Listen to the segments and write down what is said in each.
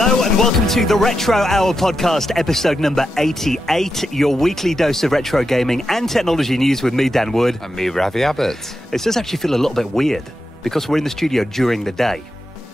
Hello and welcome to the Retro Hour podcast, episode number 88, your weekly dose of retro gaming and technology news with me, Dan Wood. And me, Ravi Abbott. It does actually feel a little bit weird because we're in the studio during the day.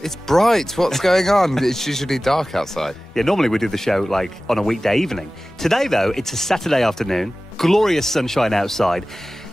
It's bright. What's going on? it's usually dark outside. Yeah, normally we do the show like on a weekday evening. Today, though, it's a Saturday afternoon, glorious sunshine outside.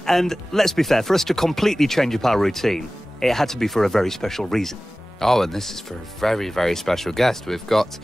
And let's be fair, for us to completely change up our routine, it had to be for a very special reason. Oh, and this is for a very, very special guest. We've got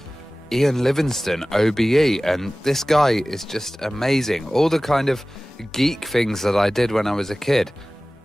Ian Livingstone, OBE, and this guy is just amazing. All the kind of geek things that I did when I was a kid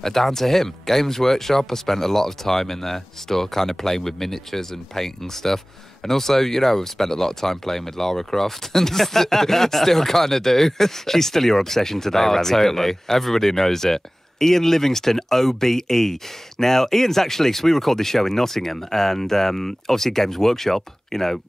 are down to him. Games Workshop, I spent a lot of time in their store kind of playing with miniatures and painting stuff. And also, you know, we've spent a lot of time playing with Lara Croft and st- still kind of do. She's still your obsession today, oh, Ravi. totally. Everybody knows it. Ian Livingstone, OBE. Now, Ian's actually, so we record the show in Nottingham, and um, obviously Games Workshop, you know,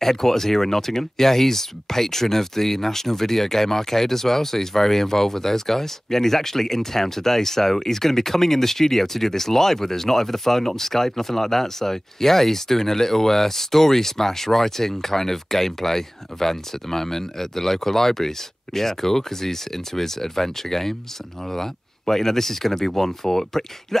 headquarters here in Nottingham. Yeah, he's patron of the National Video Game Arcade as well, so he's very involved with those guys. Yeah, and he's actually in town today, so he's going to be coming in the studio to do this live with us, not over the phone, not on Skype, nothing like that. So Yeah, he's doing a little uh, story smash writing kind of gameplay event at the moment at the local libraries, which Yeah. is cool because he's into his adventure games and all of that. Well, you know, this is going to be one for you know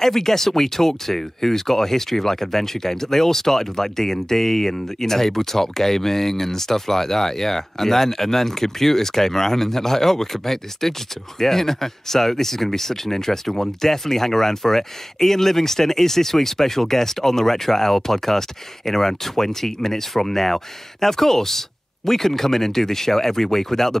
every guest that we talk to who's got a history of like adventure games. They all started with like D and D and you know Tabletop gaming and stuff like that, yeah. And Yeah. then and then computers came around and they're like, oh, we could make this digital. Yeah. you know. So this is going to be such an interesting one. Definitely hang around for it. Ian Livingstone is this week's special guest on the Retro Hour podcast in around 20 minutes from now. Now, of course, we couldn't come in and do this show every week without the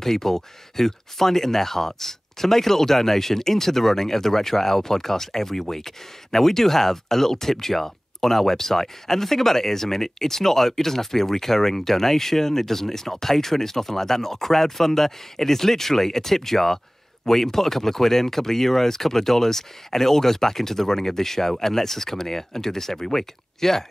people who find it in their hearts to make a little donation into the running of the Retro Hour podcast every week. Now, we do have a little tip jar on our website. And the thing about it is, I mean, it, it's not a, it doesn't have to be a recurring donation. It doesn't, it's not a patron. It's nothing like that. Not a crowdfunder. It is literally a tip jar where you can put a couple of quid in, a couple of euros, a couple of dollars, and it all goes back into the running of this show and lets us come in here and do this every week. Yeah,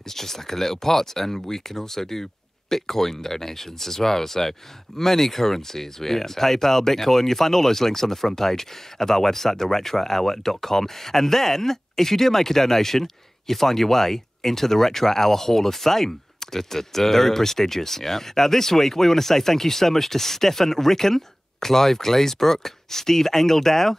it's just like a little pot. And we can also do Bitcoin donations as well. So many currencies we Yeah, accept. PayPal, Bitcoin. You find all those links on the front page of our website, theretrohour.com. And then, if you do make a donation, you find your way into the Retro Hour Hall of Fame. Da, da, da. Very prestigious. yeah. Now, this week, we want to say thank you so much to Stephan Ricken, Clive Glazebrook Steve Engledow,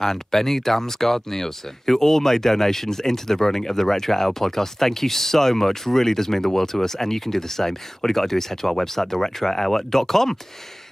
and Benny Damsgaard Nielsen. who all made donations into the running of the Retro Hour podcast. Thank you so much. Really does mean the world to us. And you can do the same. All you've got to do is head to our website, theretrohour.com.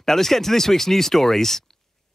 Now, let's get into this week's news stories.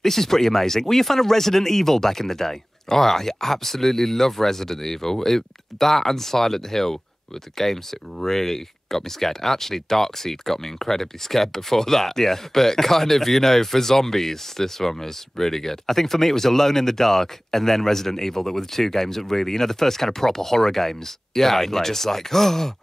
This is pretty amazing. Were you a fan of Resident Evil back in the day? Oh, I absolutely love Resident Evil. It, that and Silent Hill were the games that really got me scared. Actually, Dark Seed got me incredibly scared before that. Yeah. But kind of, you know, for zombies, this one was really good. I think for me, it was Alone in the Dark and then Resident Evil that were the two games that really, you know, the first kind of proper horror games. Yeah, and you're just like, oh.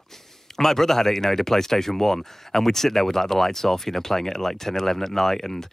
My brother had it, you know, he had PlayStation 1, and we'd sit there with like the lights off, you know, playing it at like 10, 11 at night. And,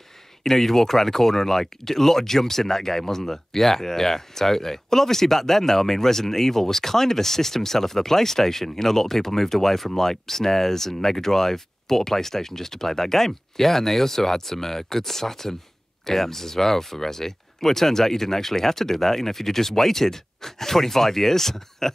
you know, you'd walk around the corner and like a lot of jumps in that game, wasn't there? Yeah, Yeah. yeah, totally. Well, obviously back then, though, I mean, Resident Evil was kind of a system seller for the PlayStation. You know, a lot of people moved away from like SNES and Mega Drive, bought a PlayStation just to play that game. Yeah, and they also had some uh, good Saturn Yeah. games as well for Resi. Well, it turns out you didn't actually have to do that. You know, if you'd just waited 25 years.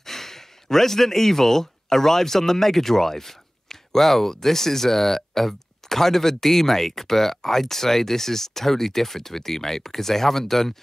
Resident Evil arrives on the Mega Drive. Well, this is a, a kind of a demake, but I'd say this is totally different to a demake because they haven't done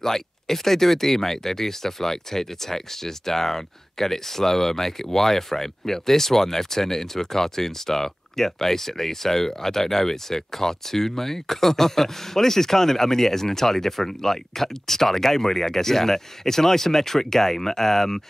like if they do a demake, they do stuff like take the textures down, get it slower, make it wireframe. Yeah. This one they've turned it into a cartoon style. Yeah. Basically. So I don't know, it's a cartoon make. Well, this is kind of, I mean, yeah, it's an entirely different like style of game, really, I guess, isn't it? It's an isometric game. Um,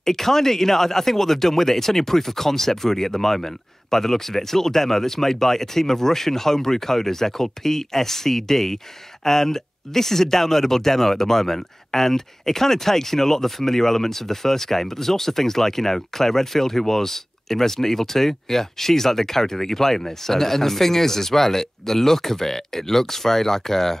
it kind of, you know, I, I think what they've done with it, it's only a proof of concept, really, at the moment, by the looks of it. It's a little demo that's made by a team of Russian homebrew coders. They're called PSCD. And this is a downloadable demo at the moment. And it kind of takes, you know, a lot of the familiar elements of the first game, but there's also things like, you know, Claire Redfield, who was in Resident Evil 2. Yeah. She's like the character that you play in this. So and, the- and the thing is, as well, it the look of it, it looks very like a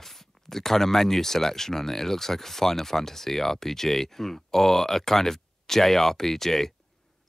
the kind of menu selection on it. It looks like a Final Fantasy RPG Hmm. or a kind of JRPG.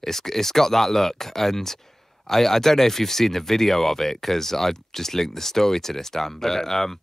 It's it's got that look, and I, I don't know if you've seen the video of it because I've just linked the story to this, Dan. But Okay. um,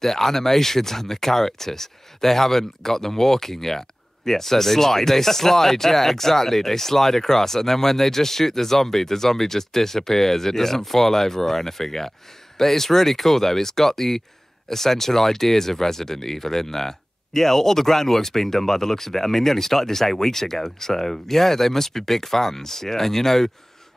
the animations and the characters, they haven't got them walking yet. Yeah, So they slide. They slide. Yeah, exactly. They slide across, and then when they just shoot the zombie, the zombie just disappears. It Yeah. doesn't fall over or anything yet. But it's really cool though. It's got the essential ideas of Resident Evil in there. Yeah, all, the groundwork's been done by the looks of it. I mean, they only started this eight weeks ago, so Yeah, they must be big fans. Yeah. And you know,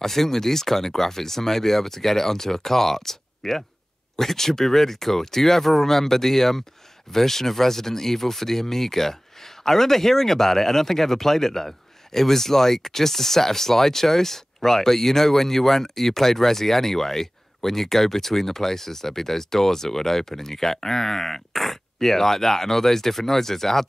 I think with these kind of graphics, they may be able to get it onto a cart, yeah. which would be really cool. Do you ever remember the um, version of Resident Evil for the Amiga? I remember hearing about it. I don't think I ever played it though. It was like just a set of slideshows. Right. But you know when you went you played Resi anyway, when you go between the places there'd be those doors that would open and you go Yeah. like that and all those different noises. It had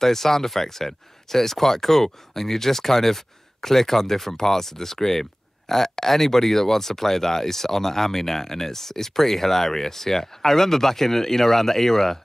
those sound effects in. So it's quite cool. And you just kind of click on different parts of the screen. Uh, anybody that wants to play that is on the AmiNet and it's it's pretty hilarious, yeah. I remember back in you know around that era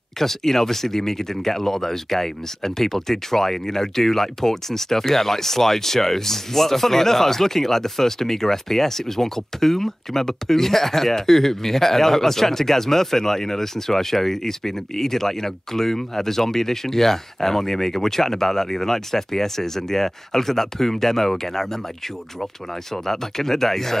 because you know obviously the Amiga didn't get a lot of those games, and people did try and you know do like ports and stuff. Yeah, like slideshows. Well, funny like enough, that. I was looking at like the first Amiga FPS. It was one called Poom. Do you remember Poom? Yeah, yeah. boom, yeah. Yeah, I, was on chatting to Gaz Murphin, like you know, listening to our show. He, he's been he did like you know Gloom, uh, the zombie edition, Yeah, um, yeah. on the Amiga. We're chatting about that the other night, just FPSs, and yeah, I looked at that Poom demo again. I remember my jaw dropped when I saw that back in the day. Yeah, so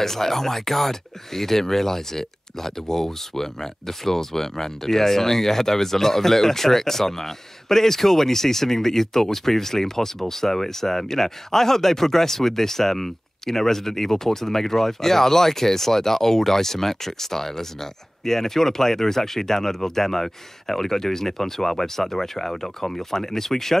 it's like, oh my god! You didn't realise it. Like the walls weren't, re- the floors weren't rendered. Yeah, or yeah. something. Yeah, there was a lot of little tricks on that. But it is cool when you see something that you thought was previously impossible. So it's, um, you know, I hope they progress with this, um, you know, Resident Evil port to the Mega Drive. I Yeah, I like it. It's like that old isometric style, isn't it? yeah. And if you want to play it, there is actually a downloadable demo. Uh, all you got to do is nip onto our website, theretrohour.com. You'll find it in this week's show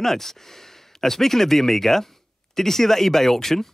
notes. Now, speaking of the Amiga, did you see that eBay auction?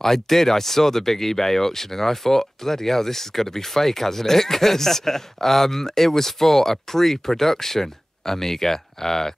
I did. I saw the big eBay auction and I thought, bloody hell, this is going to be fake, hasn't it? Because um, it was for a pre-production Amiga uh,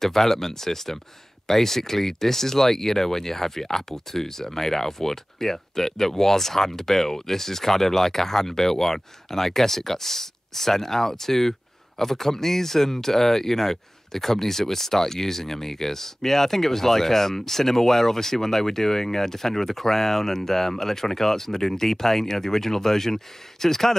development system. Basically, this is like you know when you have your Apple IIs that are made out of wood. Yeah. that that was hand built. This is kind of like a hand built one, and I guess it got s- sent out to other companies, and uh, you know the companies that would start using Amigas. Yeah, I think it was like this. um, Cinemaware, obviously, when they were doing uh, Defender of the Crown and um, Electronic Arts when they're doing D-Paint, you know, the original version. So it's kind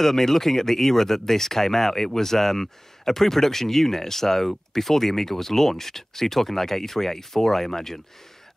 of, I mean, looking at the era that this came out, it was um, a pre-production unit. So before the Amiga was launched, so you're talking like 83, 84, I imagine.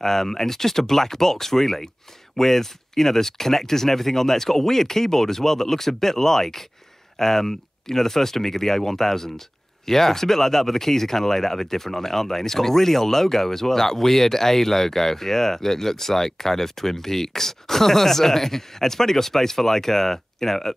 Um, and it's just a black box, really, with, you know, there's connectors and everything on there. It's got a weird keyboard as well that looks a bit like, um, you know, the first Amiga, the A1000. Yeah, Looks a bit like that, but the keys are kind of laid out a bit different on it, aren't they? And it's got a really old logo as well. that weird A logo. Yeah. that looks like kind of Twin Peaks. and it's plenty got space for like a, you know,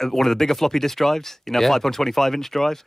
a, one of the bigger floppy disk drives, you know, Yeah. 5.25 inch drive.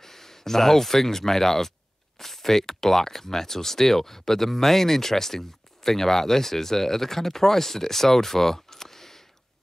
And So- the whole thing's made out of thick black metal steel. But the main interesting thing about this is uh, the kind of price that it sold for.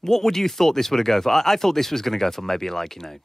What would you thought this would have go for? I, I thought this was going to go for maybe like, you know,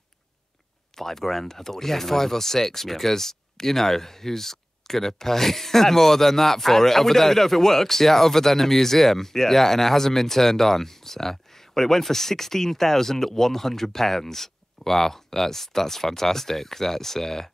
five grand. I thought Yeah, five or six, Yeah. because, you know, who's going to pay more than that for and, it? and we don't than- even know if it works. yeah, other than a museum. Yeah. Yeah, and it hasn't been turned on. So, Well, it went for £16,100. wow, that's that's fantastic. that's, uh,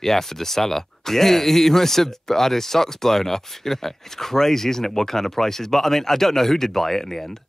yeah, for the seller. Yeah. he, he must have had his socks blown off, you know. It's crazy, isn't it? What kind of prices? But I mean, I don't know who did buy it in the end.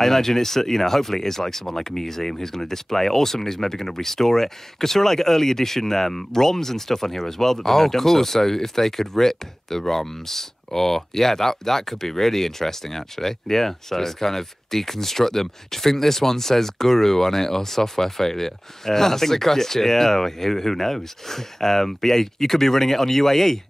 I imagine it's, you know, hopefully it is like someone like a museum who's going to display it or someone who's maybe going to restore it. Because there are like early edition um, ROMs and stuff on here as well. That Oh, cool. so- So if they could rip the ROMs, or yeah, that that could be really interesting actually. Yeah, so Just kind of deconstruct them. Do you think this one says guru on it or software failure? Uh, That's I think, the question. Yeah, well, who, who knows? Um, but yeah, you could be running it on UAE,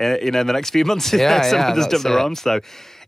uh, you know, in the next few months. if Yeah, someone yeah, does dump the that's it. ROM. So,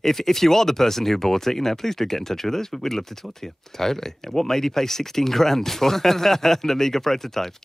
if if you are the person who bought it, you know, please do get in touch with us. We'd love to talk to you. Totally. What made you pay sixteen grand for an Amiga prototype?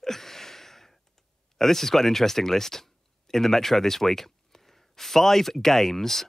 Now, this is quite an interesting list in the Metro this week. Five games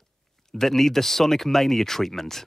that need the Sonic Mania treatment.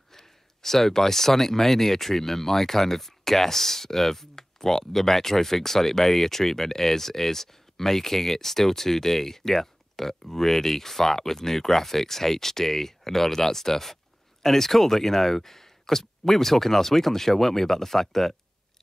So by Sonic Mania treatment, my kind of guess of what the Metro thinks Sonic Mania treatment is is making it still 2D, Yeah. But really fat with new graphics, HD, and all of that stuff. And it's cool that, you know, because we were talking last week on the show, weren't we, about the fact that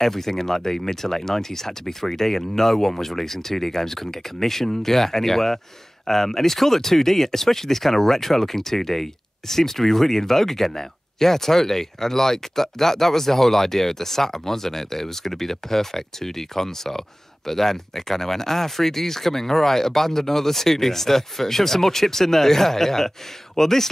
everything in like the mid to late 90s had to be 3D and no one was releasing 2D games that couldn't get commissioned Yeah, yeah. anywhere. Um, and it's cool that 2D, especially this kind of retro looking 2D, seems to be really in vogue again now. Yeah, totally. And like that, that that was the whole idea of the Saturn, wasn't it? That it was going to be the perfect 2D console. But then they kind of went, ah, 3D's coming. All right, abandon all the 2D stuff. And, Shove some more chips in there. Yeah, yeah. well, this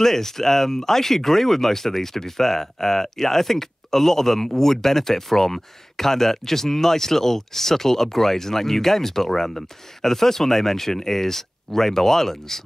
list, um, I actually agree with most of these, to be fair. Uh, yeah, I think a lot of them would benefit from kind of just nice little subtle upgrades and like new games built around them. Now, the first one they mention is Rainbow Islands,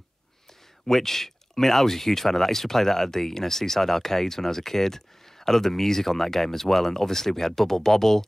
which, I mean, I was a huge fan of that. I used to play that at the, you know, Seaside Arcades when I was a kid. I love the music on that game as well. And obviously we had Bubble Bobble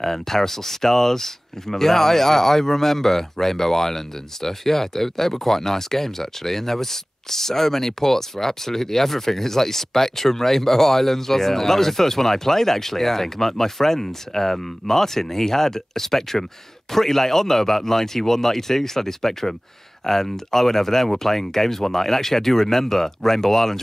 and Parasol Stars. Remember Yeah, I. I, I remember Rainbow Island and stuff. Yeah, they, they were quite nice games actually, and there was so many ports for absolutely everything. It's like Spectrum Rainbow Islands, wasn't Yeah, it? well, that was the first one I played, actually. I think my, my friend um, Martin, he had a Spectrum pretty late on, though, about 91, 92. He started Spectrum. And I went over there and we are playing games one night. And actually, I do remember Rainbow Islands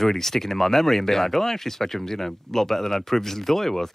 really sticking in my memory and being Yeah. like, oh, actually, Spectrum's, you know, a lot better than I previously thought it was.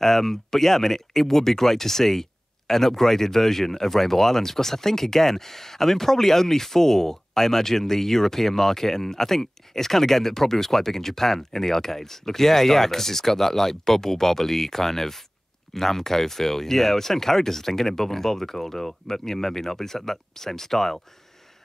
Um, but yeah, I mean, it, it would be great to see an upgraded version of Rainbow Islands because I think, again, I mean, probably only for, I imagine, the European market. And I think it's kind of game that probably was quite big in Japan in the arcades. Yeah, the yeah, of it. because it's got that like bubble bobbly kind of Namco feel. You Yeah, know? well, same characters, I think, isn't it? Bob and Bob, called, or yeah, maybe not, but it's that, that same style.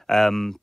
Um,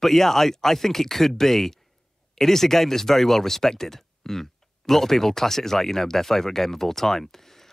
but yeah, I, I think it could be. It is a game that's very well respected. Mm, a lot of people class it as like you know their favorite game of all time.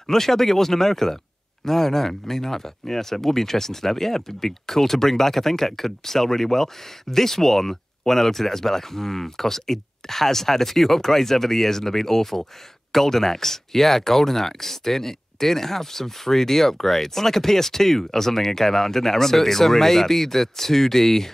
I'm not sure how big it was in America though. No, no, me neither. Yeah, so it would be interesting to know. But yeah, it'd be cool to bring back. I think it could sell really well. This one, when I looked at it, I was a bit like, hmm, because it has had a few upgrades over the years and they've been awful. Golden Axe, Yeah, Golden Axe didn't it? Didn't it have some 3D upgrades? well, like a PS2 or something, it came out and didn't it? I remember so it being so really bad. maybe the 2D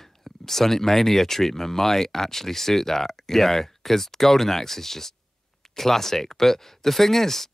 Sonic Mania treatment might actually suit that. You Yeah. know, because Golden Axe is just classic. But the thing is,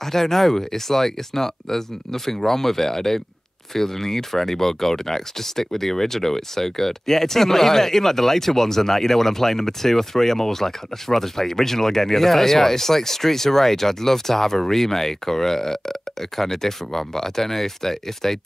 I don't know. It's like it's not. There's nothing wrong with it. I don't feel the need for any more Golden Axe. Just stick with the original. It's so good. Yeah, it's even, like, even, even like the later ones than that. You know, when I'm playing number two or three, I'm always like, I'd rather play the original again. Yeah, the yeah, first yeah. one. It's like Streets of Rage. I'd love to have a remake or a, a, a kind of different one, but I don't know if they if they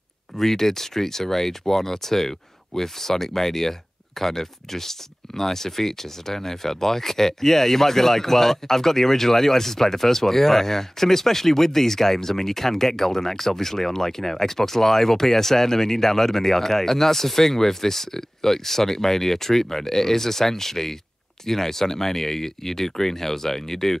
redid Streets of Rage one or two with Sonic Mania kind of just nicer features. I don't know if I'd like it. Yeah, you might be like, well, I've got the original anyway. Let's just play the first one. Yeah, But- yeah. 'cause, I mean, especially with these games, I mean, you can get Golden Axe obviously on like you know Xbox Live or PSN. I mean, you can download them in the arcade. And that's the thing with this like Sonic Mania treatment. Mm. It is essentially, you know, Sonic Mania. You, you do Green Hill Zone. You do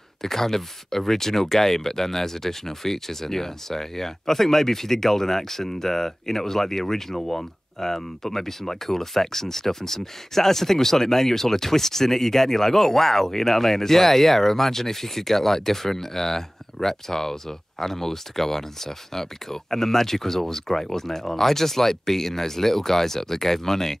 the kind of original game, but then there's additional features in Yeah. there. So yeah. I think maybe if you did Golden Axe and uh, you know it was like the original one, um, but maybe some like cool effects and stuff and some. 'cause that's the thing with Sonic Mania; it's all the twists in it you get, and you're like, oh wow, you know what I mean? It's yeah, like, yeah. Imagine if you could get like different uh, reptiles or animals to go on and stuff. That would be cool. and the magic was always great, wasn't it? On I just like beating those little guys up that gave money.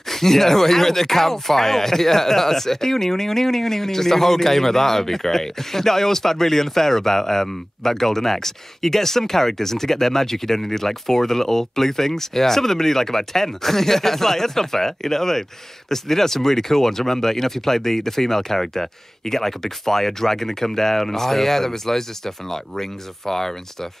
you Yeah. know, when you're at the ow, campfire. ow. Yeah, that's it. Just a whole game of that would be great. no, I always found really unfair about um, about Golden Axe. You get some characters, and to get their magic, you'd only need like four of the little blue things. Yeah. Some of them need like about ten. it's like that's not fair. You know what I mean? But they did have some really cool ones. Remember, you know, if you played the, the female character, you get like a big fire dragon to come down and Oh stuff. yeah, and- there was loads of stuff and like rings of fire and stuff.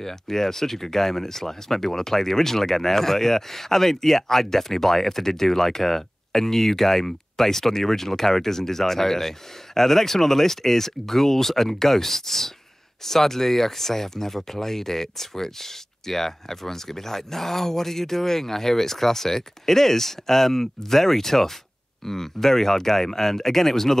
Yeah. Yeah, it's such a good game, and it's like it's made me want to play the original again now. But yeah, I mean, yeah, I'd definitely buy it if they did do like a a new game based on the original characters and design. I Totally. guess. Uh, the next one on the list is Ghouls and Ghosts. Sadly, I could say I've never played it, which yeah, everyone's gonna be like, "No, what are you doing?" I hear it's classic. It is um, very tough. Mm. Very hard game, and again, it was another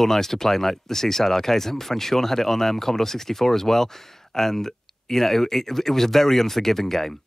one I used to play in like the Seaside arcades. I think my friend Sean had it on um, Commodore sixty four as well, and you know, it, it, it was a very unforgiving game.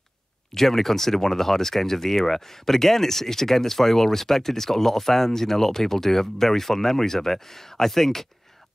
Generally considered one of the hardest games of the era, but again, it's it's a game that's very well respected. It's got a lot of fans. You know, a lot of people do have very fond memories of it. I think.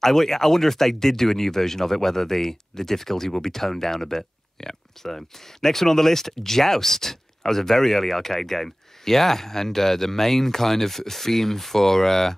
I I wonder if they did do a new version of it, whether the, the difficulty will be toned down a bit. Yeah, So, next one on the list, Joust. That was a very early arcade game. yeah, and uh, the main kind of theme for uh,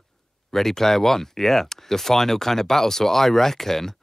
Ready Player One, Yeah. the final kind of battle. So I reckon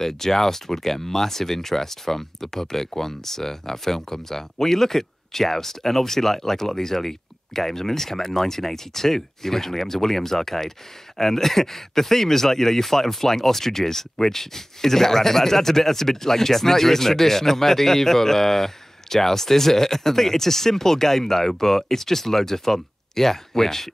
that Joust would get massive interest from the public once uh, that film comes out. Well, you look at Joust, and obviously, like like a lot of these early games. I mean, this came out in 1982. The original game was a Williams arcade, and the theme is like you know you fight on flying ostriches, which is a bit Yeah. random. That's, that's a bit that's a bit like Jeff it's not Ninja, your isn't traditional it? Yeah. medieval uh, joust, is it? I think it's a simple game though, but it's just loads of fun. yeah, Which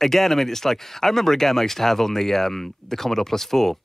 again, I mean, it's like I remember a game I used to have on the um, the Commodore Plus Four.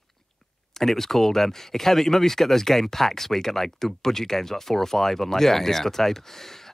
And it was called. Um, it came. You remember you used to get those game packs where you get like the budget games, like four or five on like Yeah, on disc yeah. or tape.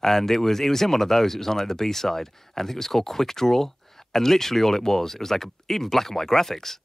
And it was it was in one of those. It was on like the B side, and I think it was called Quick Draw. And literally all it was, it was like even black and white graphics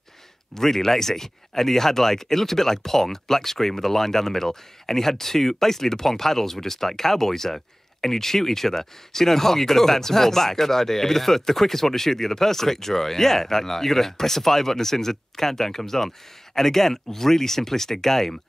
really lazy. And he had like, it looked a bit like Pong, black screen with a line down the middle. And he had two, basically the Pong paddles were just like cowboys though. And you'd shoot each other. So you know in Pong Oh, you've got to cool. bounce a ball That's a back. good idea, It'd be the, yeah. first, the quickest one to shoot the other person. Quick draw, yeah. Yeah, like, Like, you've got to press a five button as soon as the countdown comes on. And again, really simplistic game.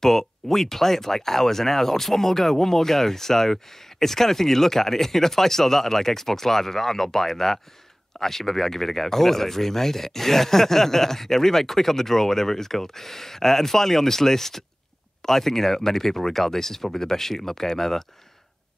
But we'd play it for like hours and hours. Oh, just one more go, one more go. So it's the kind of thing you look at. And it, you know, if I saw that at like Xbox Live, be like, I'm not buying that. Actually, maybe I'll give it a go. You Oh, know, they've remade it. yeah, yeah, remake quick on the draw, whatever it was called. Uh, and finally on this list, I think you know many people regard this as probably the best shoot 'em up game ever.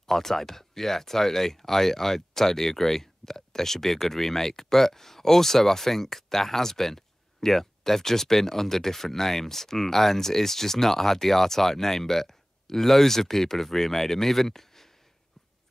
R Type. Yeah, totally. I, I totally agree that there should be a good remake. But also, I think there has been. Yeah, They've just been under different names, hmm. and it's just not had the R type name. But loads of people have remade them, even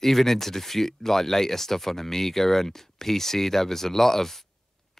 even into the few like later stuff on Amiga and PC. There was a lot of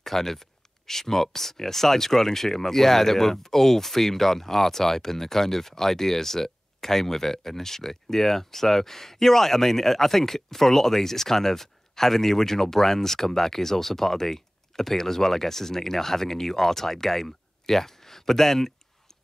kind of shmups. yeah, side-scrolling shoot 'em up. Yeah, that it? were all themed on R type and the kind of ideas that came with it initially. Yeah, so you're right. I mean, I think for a lot of these, it's kind of having the original brands come back is also part of the appeal as well, I guess, isn't it? You know, having a new R Type game. Yeah. But then,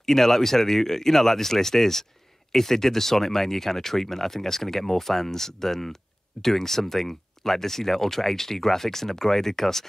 you know, like we said, at the, you know, like this list is, if they did the Sonic Mania kind of treatment, I think that's going to get more fans than doing something like this, you know, ultra HD graphics and upgraded. Because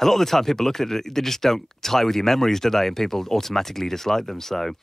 a lot of the time, people look at it, they just don't tie with your memories, do they? And people automatically dislike them. So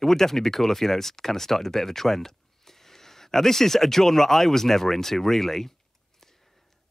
it would definitely be cool if you know it's kind of started a bit of a trend. Now, this is a genre I was never into, really.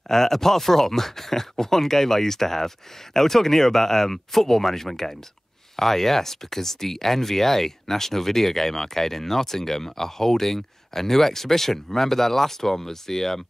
Uh, apart from one game I used to have. Now, we're talking here about um, football management games. Ah, yes, because the NVA, National Video Game Arcade in Nottingham, are holding a new exhibition. Remember that last one was the um,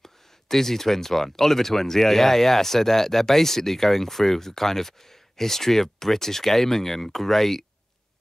Dizzy Twins one? Oliver Twins, yeah, Yeah, yeah. yeah. So they're, they're basically going through the kind of history of British gaming and great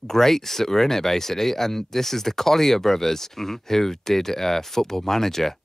greats that were in it, basically. And this is the Collyer brothers Mm-hmm. who did uh, Football Manager.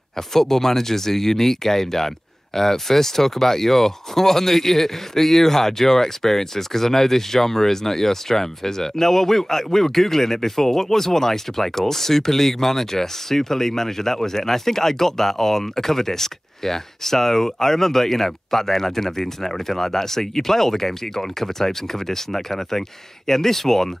A Football Manager is a unique game, Dan. Uh, first, talk about your one that you that you had, your experiences, because I know this genre is not your strength, is it? No, well, we uh, we were googling it before. What was the one I used to play called? Super League Manager. Super League Manager. That was it, and I think I got that on a cover disc. Yeah. So I remember, you know, back then I didn't have the internet or anything like that. So you play all the games that you got on cover tapes and cover discs and that kind of thing. Yeah, and this one,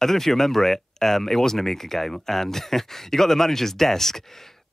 I don't know if you remember it. Um, it was an Amiga game, and you got the manager's desk.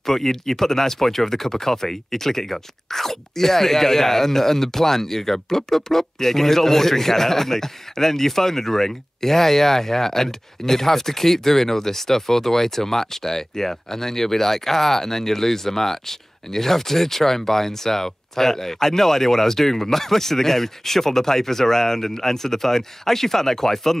But you you put the mouse pointer over the cup of coffee, you click it, you go, Yeah, it yeah, go yeah. down. And, the- and the plant, you go blub, blub, blub. yeah, get your little watering can out, wouldn't you? And then your phone would ring. Yeah, yeah, yeah. And, and you'd have to keep doing all this stuff all the way till match day. Yeah. And then you'll be like, ah, and then you lose the match. And you'd have to try and buy and sell. Totally. Yeah, I had no idea what I was doing with most of the game. Shuffle the papers around and answer the phone. I actually found that quite fun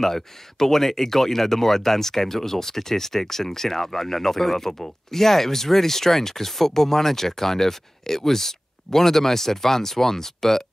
though. But when it, it got, you know, the more advanced games, it was all statistics and, you know, I know nothing about football. Yeah, it was really strange because Football Manager kind of it was one of the most advanced ones, but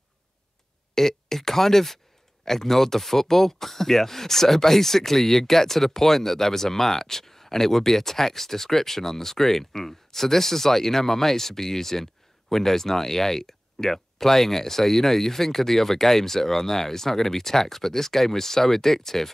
it it kind of ignored the football. Yeah. so basically, you get to the point that there was a match, and it would be a text description on the screen. Hmm. So this is like you know my mates would be using Windows ninety eight. Yeah. Playing it, so you know, you think of the other games that are on there. It's not going to be text, but this game was so addictive.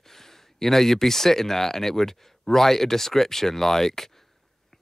You know, you'd be sitting there and it would write a description like,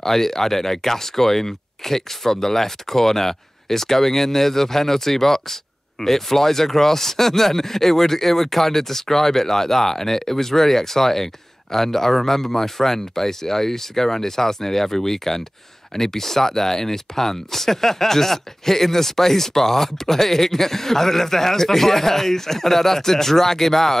I, I don't know, Gascoigne kicks from the left corner. It's going in near the penalty box. Hmm. It flies across, and then it would it would kind of describe it like that, and it, it was really exciting. And I remember my friend basically. I used to go around his house nearly every weekend, and he'd be sat there in his pants, just hitting the space bar, playing. I haven't left the house for five Yeah. days. and I'd have to drag him out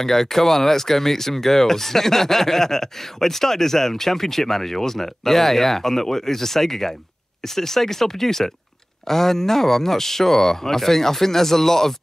and go, "Come on, let's go meet some girls." well, it started as um, Championship Manager, wasn't it? Yeah, was, yeah. On the, it was a Sega game. Is, does Sega still produce it? Uh, no, I'm not sure. I think I think there's a lot of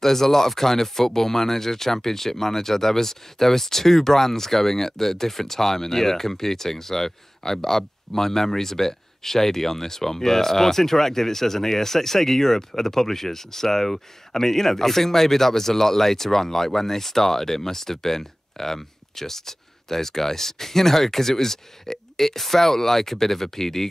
there's a lot of kind of football manager, championship manager. There was there was two brands going at the different time and they Yeah. were competing. So I, I my memory's a bit shady on this one. Yeah, but uh, Sports Interactive, it says in here. Se- Sega Europe are the publishers. So, I mean, you know, I think maybe that was a lot later on. Like when they started, it must have been um, just those guys, you know, because it was it, it felt like a bit of a PD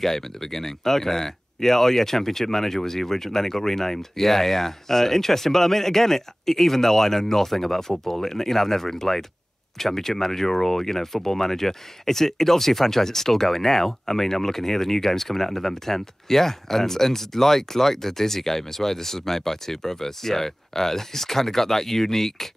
game at the beginning. you Okay. know. Yeah, oh yeah, Championship Manager was the original. Then it got renamed. Yeah, yeah. Uh, So- interesting, but I mean, again, it, even though I know nothing about football, it, you know, I've never even played Championship Manager or you know Football Manager. It's a, it obviously a franchise that's still going now. I mean, I'm looking here. The new game's coming out November 10th. Yeah, and and like like the Dizzy game as well. This was made by two brothers, so uh, it's kind of got that unique,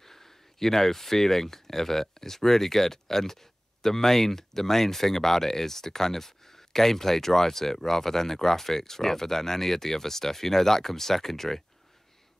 you know, feeling of it. It's really good, and the main the main thing about it is the kind of gameplay drives it rather than the graphics, Yeah. rather than any of the other stuff. You know, that comes secondary.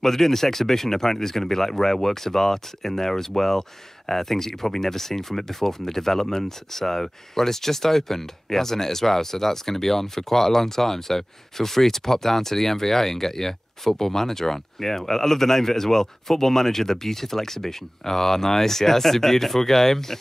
Well, they're doing this exhibition. Apparently, there's going to be like rare works of art in there as well. Uh, things that you've probably never seen from it before from the development. So, Well, it's just opened, Yeah. hasn't it, as well? So that's going to be on for quite a long time. So feel free to pop down to the NVA and get your football manager on. yeah, I I love the name of it as well. Football Manager: The Beautiful Exhibition. Oh, nice. Yes, a beautiful game.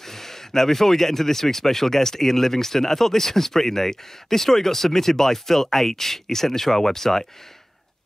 Now, before we get into this week's special guest, Ian Livingstone, I thought this was pretty neat. This story got submitted by Phil H. He sent this to our website.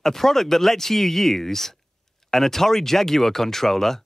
A product that lets you use an Atari Jaguar controller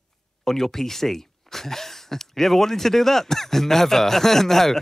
on your PC. Have you ever wanted to do that? never. no.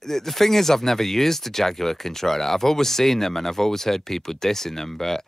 The, thing is, I've never used a Jaguar controller. I've always seen them and I've always heard people dissing them, but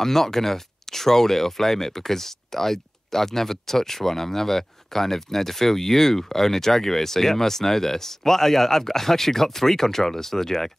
I'm not going to troll it or flame it because I, I've never touched one. I've never kind of know the feel. You own a Jaguar, so Yeah. you must know this. Well, uh, yeah, I've, I've actually got three controllers for the Jag.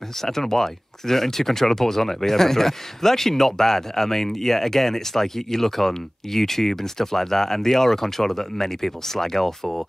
I don't know why. There are only two controller ports on it, but yeah, but but they're actually not bad. I mean, yeah, again, it's like you, you look on YouTube and stuff like that, and they are a controller that many people slag off, or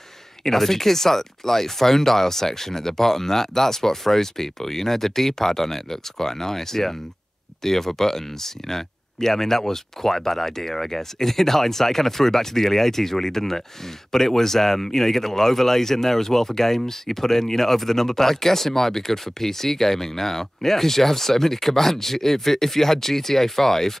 you know, I think J- it's that like phone dial section at the bottom. That that's what throws people. You know, the D pad on it looks quite nice, Yeah. and the other buttons. You know, yeah, I mean, that was quite a bad idea, I guess. In, in hindsight, it kind of threw it back to the early '80s, really, didn't it? Mm. But it was, um, you know, you get the little overlays in there as well for games. You put in, you know, over the number pad. I guess it might be good for PC gaming now. Yeah. because you have so many commands. If if you had GTA Five,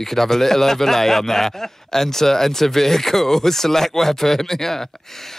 you could have a little overlay on there. Enter enter vehicle, select weapon. Yeah,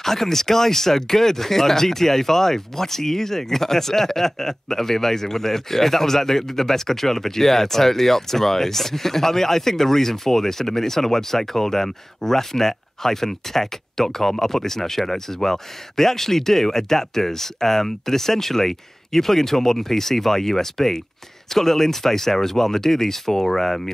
How come this guy's so good on GTA 5? What's he using? That'd be amazing, wouldn't it? If, if that was like the, the best controller for GTA yeah, 5. totally optimized. I mean, I think the reason for this, and I mean, it's on a website called um, raphnet-tech.com. I'll put this in our show notes as well. They actually do adapters um, that essentially you plug into a modern PC via USB. It's got a little interface there as well, and they do these for, um, you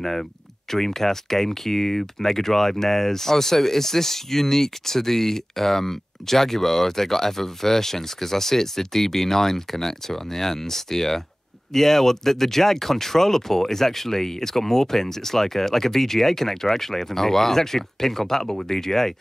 know, Dreamcast, GameCube, Mega Drive, NES. oh, so is this unique to the um, Jaguar, or have they got other versions? Because I see it's the DB9 connector on the ends. The uh, Yeah, well, the, the Jag controller port is actually it's got more pins. It's like a like a VGA connector. Actually, I think Oh, wow. it's actually pin compatible with VGA.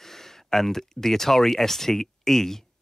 And the Atari STE,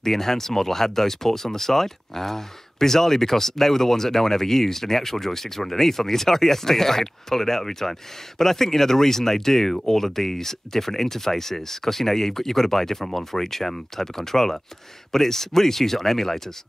the enhancer model, had those ports on the side. ah. Bizarrely, because they were the ones that no one ever used, and the actual joysticks were underneath on the Atari ST, so I could pull it out every time. But I think you know the reason they do all of these different interfaces, because you know you've got, you've got to buy a different one for each um, type of controller. But it's really to use it on emulators,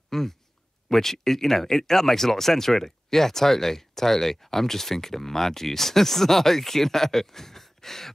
which you know it, that makes a lot of sense, really. Yeah, totally, totally. I'm just thinking of mad uses, like you know,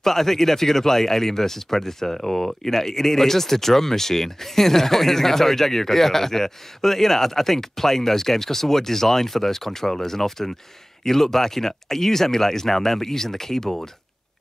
But I think you know if you're going to play Alien versus Predator, or you know, it, it, or just a drum machine. You know, using using Atari Jaguar Yeah. controllers, yeah. But you know, I, I think playing those games because they were designed for those controllers, and often you look back, you know, I use emulators now and then, but using the keyboard,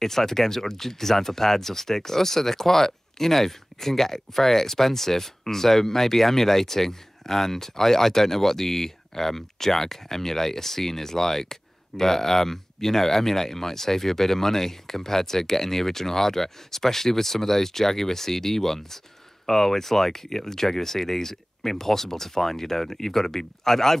it's like the games that were designed for pads or sticks. Also, they're quite, you know, can get very expensive. So maybe emulating, and I, I don't know what the um, Jag emulator scene is like, but um, you know, emulating might save you a bit of money compared to getting the original hardware, especially with some of those Jaguar CD ones. Oh, it's like yeah, Jaguar CDs. Impossible to find, you know. You've got to be. I've, I've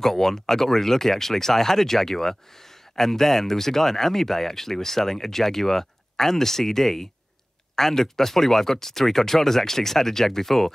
got one. I got really lucky actually because I had a Jaguar, and then there was a guy in Amibay actually was selling a Jaguar and the CD, and a, that's probably why I've got three controllers actually. 'cause I had a Jag before,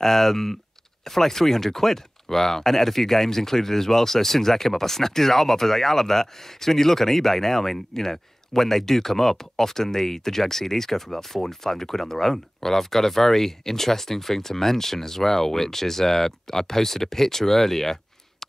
um, for like three hundred quid. Wow. and it had a few games included as well. So as soon as that came up, I snapped his arm up. I was like, I love that. So when you look on eBay now, I mean, you know, when they do come up, often the the Jag CDs go for about four and five hundred quid on their own. Well, I've got a very interesting thing to mention as well, which is uh, I posted a picture earlier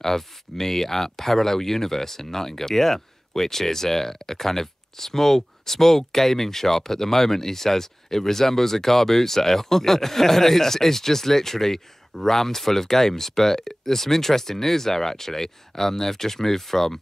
of me at Parallel Universe in Nottingham. Yeah. which is a, a kind of small small gaming shop. At the moment, he says it resembles a car boot sale, and it's it's just literally rammed full of games. But there's some interesting news there actually. Um, they've just moved from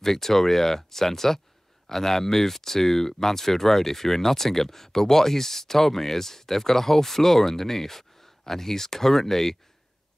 Victoria Centre. And then moved to Mansfield Road if you're in Nottingham. But what he's told me is they've got a whole floor underneath, and he's currently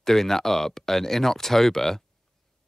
doing that up. And in October,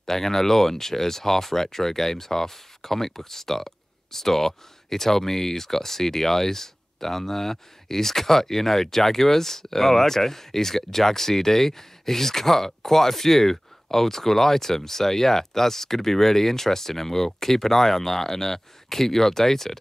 they're going to launch as half retro games, half comic book sto- store. He told me he's got CDIs down there. He's got, you know, Jaguars. Oh, okay. He's got Jag CD. He's got quite a few old school items. So, yeah, that's going to be really interesting. And we'll keep an eye on that and uh, keep you updated.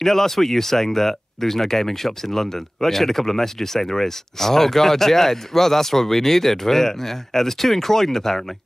You know, last week you were saying that there was no gaming shops in London. We actually Yeah. had a couple of messages saying there is. Oh, God, yeah. Well, that's what we needed. yeah. yeah. Uh, there's two in Croydon, apparently.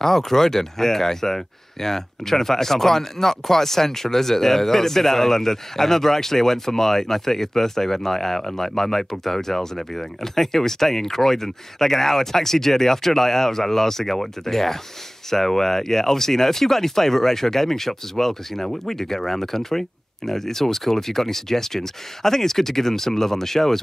Oh, Croydon. Yeah, Okay. So Yeah. I'm trying to find. I It's can't quite, find. not quite central, is it? Yeah, Though? a bit, a bit out of. London. I remember actually I went for my, my 30th birthday. We had a night out, and like my mate booked the hotels and everything, and it was staying in Croydon, like an hour taxi journey after a night out. It was like the last thing I wanted to do. Yeah. So uh, yeah, obviously, you know, if you've got any favourite retro gaming shops as well, because you know we, we do get around the country. You know, it's always cool if you've got any suggestions. I think it's good to give them some love on the show as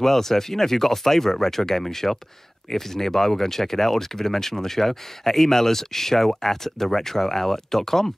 well. So if you know if you've got a favourite retro gaming shop, if it's nearby, we'll go and check it out, or just give it a mention on the show. Uh, email us show at theretrohour.com.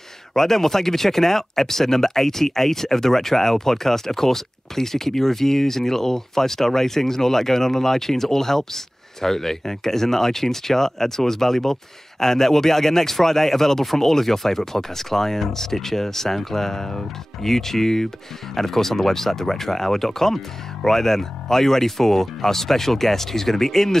Right then, well, thank you for checking out episode number 88 of the Retro Hour podcast. Of course, please do keep your reviews and your little five star ratings and all that going on on iTunes. It all helps. Totally. Yeah, get us in the iTunes chart. That's always valuable. And uh, we'll be out again next Friday, available from all of your favourite podcast clients Stitcher, SoundCloud, YouTube, and of course on the website, theretrohour.com. Right then, are you ready for our special guest who's going to be in the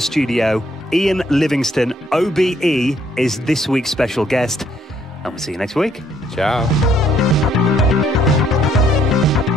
studio? Ian Livingstone, OBE, is this week's special guest. And we'll see you next week. Ciao.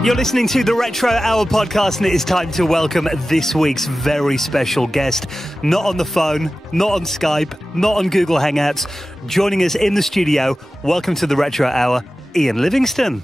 You're listening to the Retro Hour podcast, and it is time to welcome this week's very special guest. Not on the phone, not on Skype, not on Google Hangouts. Joining us in the studio, welcome to the Retro Hour, Ian Livingstone.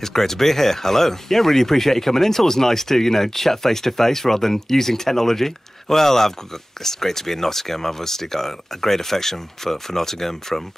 It's great to be here. Hello. Yeah, really appreciate you coming in. It's always nice to, you know, chat face to face rather than using technology. Well, I've, it's great to be in Nottingham. I've obviously got a great affection for, for Nottingham from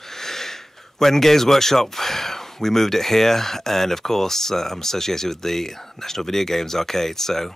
when Games Workshop we moved it here, and of course uh, I'm associated with the National Video Games Arcade, so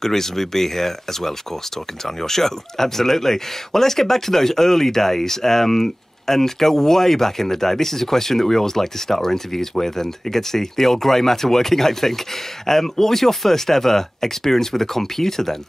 good reason to be here as well. Of course, talking to on your show. Absolutely. Well, let's get back to those early days um, and go way back in the day. This is a question that we always like to start our interviews with, and it gets the, the old grey matter working, I think. Um, what was your first ever experience with a computer then?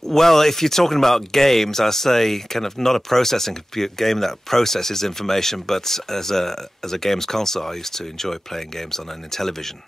Well, if you're talking about games, I say kind of not a processing computer game that processes information, but as a as a games console, I used to enjoy playing games on an Intellivision.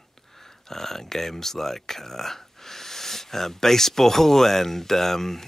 Uh, games like uh, uh, baseball and um,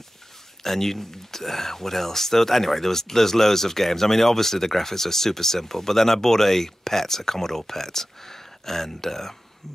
and you uh, what else? There, anyway, there was there's loads of games. I mean, obviously the graphics are super simple, but then I bought a PET, a Commodore PET, and uh,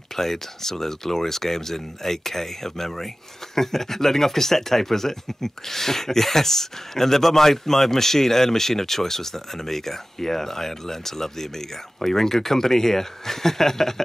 played some of those glorious games in 8K of memory. Loading off cassette tape, was it? yes, and the, but my, my machine, early machine of choice was the, an Amiga. Yeah. I had learned to love the Amiga. Well, you're in good company here.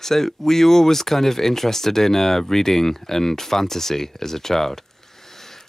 So, were you always kind of interested in uh, reading and fantasy as a child?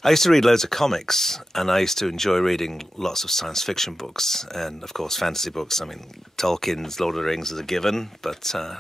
I used to read loads of comics, and I used to enjoy reading lots of science fiction books, and of course fantasy books. I mean, Tolkien's Lord of the Rings is a given, but uh,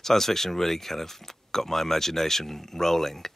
science fiction really kind of got my imagination rolling.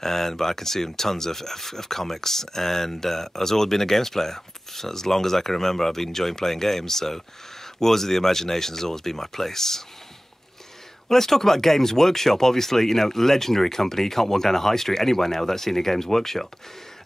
And but I consumed tons of, of, of comics, and uh, I've always been a games player. So as long as I can remember, I've been enjoying playing games. So, Wars of the Imagination has always been my place. Well, let's talk about Games Workshop. Obviously, you know, legendary company. You can't walk down a high street anywhere now without seeing a Games Workshop.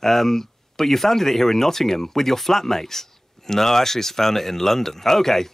Um, but you founded it here in Nottingham with your flatmates. No, I actually found it in London. Okay.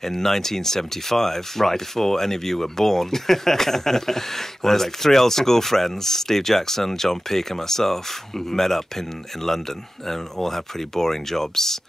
in 1975, Right. before any of you were born. Well, three old school friends, Steve Jackson, John Peake, and myself, Mm-hmm. met up in, in London and all had pretty boring jobs.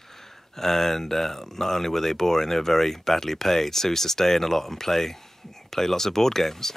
And uh, not only were they boring, they were very badly paid. So we used to stay in a lot and play play lots of board games.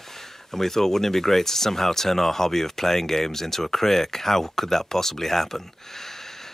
And we thought, wouldn't it be great to somehow turn our hobby of playing games into a career? How could that possibly happen?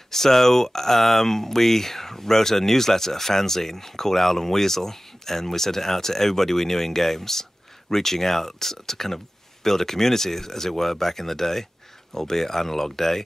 So um, we wrote a newsletter, a fanzine called Owl and Weasel, and we sent it out to everybody we knew in games, reaching out to kind of build a community, as it were, back in the day, albeit analog day.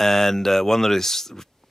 And uh, one of those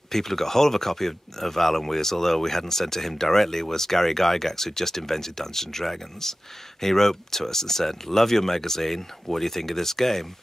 people who got hold of a copy of, of and Weasel, although we hadn't sent to him directly, was Gary Gygax, who'd just invented Dungeons and Dragons. He wrote to us and said, "Love your magazine. What do you think of this game?"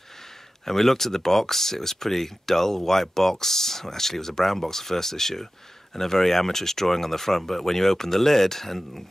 And we looked at the box. It was pretty dull, white box. Actually, it was a brown box, the first issue, and a very amateurish drawing on the front. But when you opened the lid and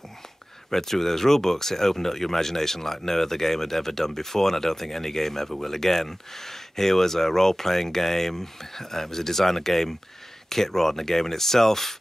read through those rule books, it opened up your imagination like no other game had ever done before, and I don't think any game ever will again. Here was a role playing game, uh, it was a designer game kit rather than a game in itself.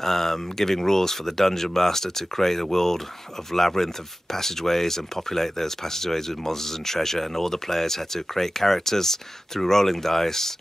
um, giving rules for the dungeon master to create a world of labyrinth of passageways and populate those passageways with monsters and treasure. And all the players had to create characters through rolling dice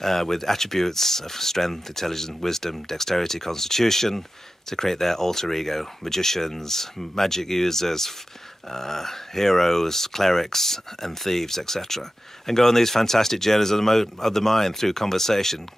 uh, with attributes of strength, intelligence, wisdom, dexterity, constitution to create their alter ego magicians, magic users, uh, heroes, clerics, and thieves, etc. And go on these fantastic journeys of the, mo- of the mind through conversation.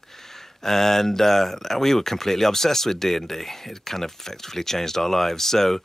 And uh, we were completely obsessed with D&D. It kind of effectively changed our lives. So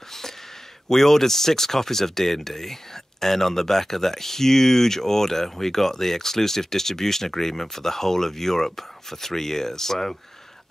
we ordered six copies of D&D and on the back of that huge order, we got the exclusive distribution agreement for the whole of Europe for three years. Wow.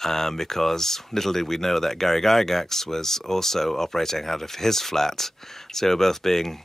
Um, because little did we know that Gary Gygax was also operating out of his flat. So we're both being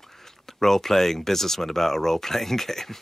role playing businessmen about a role playing game.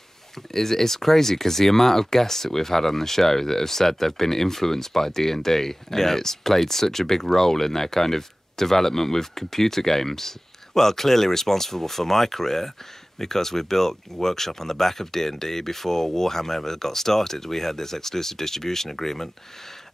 It's, it's crazy because the amount of guests that we've had on the show that have said they've been influenced by D and D, and Yeah. it's played such a big role in their kind of development with computer games. Well, clearly responsible for my career because we built workshop on the back of D&D before Warhammer ever got started. We had this exclusive distribution agreement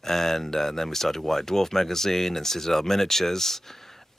and uh, then we started White Dwarf magazine and Citadel Miniatures.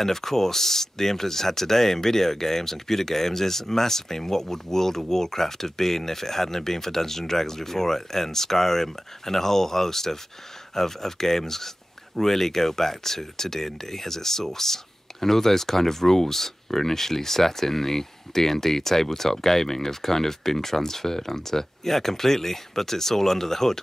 And of course, the influence it's had today in video games and computer games is massive. I mean, what would World of Warcraft have been if it hadn't been for Dungeons and Dragons before it, and Skyrim, and a whole host of of, of games really go back to to D and D as its source. And all those kind of rules were initially set in the D&D tabletop gaming have kind of been transferred onto Yeah, completely. But it's all under the hood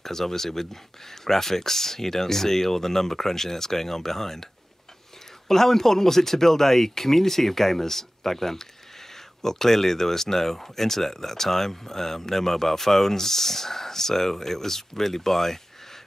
because obviously with graphics, you don't Yeah. see all the number crunching that's going on behind. Well, how important was it to build a community of gamers back then? Well, clearly there was no internet at that time, um, no mobile phones, so it was really by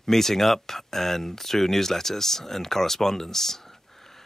meeting up and through newsletters and correspondence.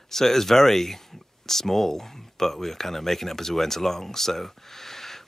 So it was very small, but we were kind of making up as we went along. So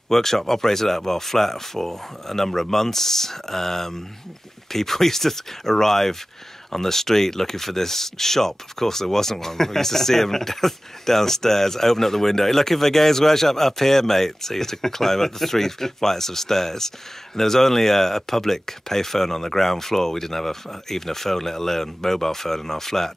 workshop operated out of our flat for a number of months. Um, people used to arrive on the street looking for this shop. Of course, there wasn't one. We used to see them downstairs, open up the window, looking for Games Workshop up here, mate. So you had to climb up the three flights of stairs. And there was only a, a public payphone on the ground floor. We didn't have a, even a phone, let alone mobile phone in our flat.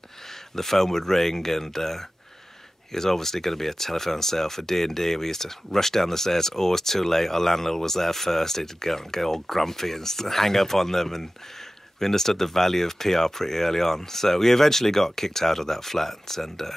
The phone would ring and. Uh, it was obviously going to be a telephone sale for D and D. We used to rush down the stairs. Always too late. Our landlord was there first. He'd go and go all grumpy and hang up on them. And we understood the value of PR pretty early on. So we eventually got kicked out of that flat. And uh,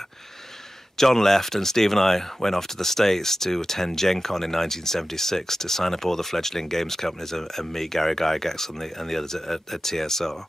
John left, and Steve and I went off to the States to attend Gen Con in 1976 to sign up all the fledgling games companies and, and meet Gary Gygax and the, and the others at, at TSR.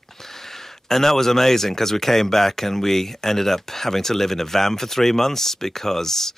And that was amazing because we came back and we ended up having to live in a van for three months because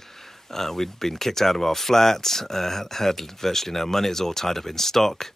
uh, we'd been kicked out of our flat, uh, had virtually no money, it was all tied up in stock.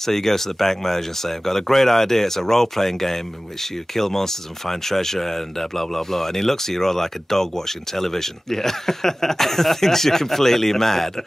So you go to the bank manager and say, I've got a great idea. It's a role playing game in which you kill monsters and find treasure and uh, blah, blah, blah. And he looks at you rather like a dog watching television. Yeah. thinks you're completely mad.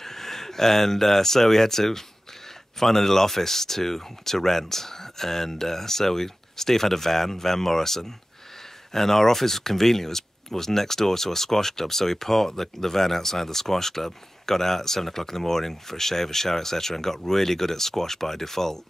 And uh, so we had to find a little office to, to rent. And uh, so we, Steve had a van, Van Morrison. And our office conveniently was, was next door to a squash club. So we parked the, the van outside the squash club, got out at seven o'clock in the morning for a shave, a shower, etc., and got really good at squash by default.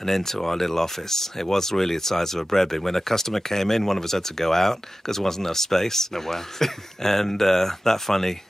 And into our little office. It was really the size of a bread bin. When a customer came in, one of us had to go out because there wasn't enough space No, wow. and uh, that finally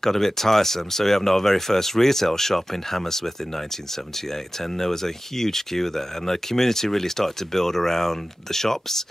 got a bit tiresome. So we opened our very first retail shop in Hammersmith in 1978, and there was a huge queue there, and the community really started to build around the shops.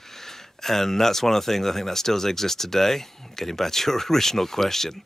And that's one of the things I think that still exists today. Getting back to your original question,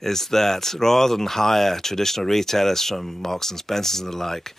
is that rather than hire traditional retailers from Marks and Spencers and the like,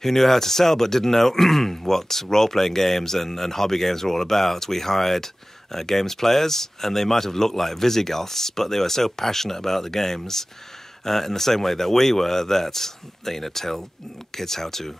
who knew how to sell but didn't know what role playing games and, and hobby games were all about, we hired uh, games players, and they might have looked like Visigoths, but they were so passionate about the games uh, in the same way that we were that they you know tell kids how to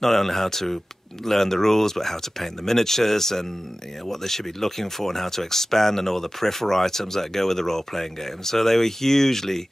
not only how to learn the rules but how to paint the miniatures and you know, what they should be looking for and how to expand and all the peripheral items that go with the role playing game. So they were hugely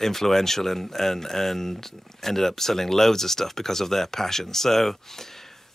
influential and, and, and ended up selling loads of stuff because of their passion. So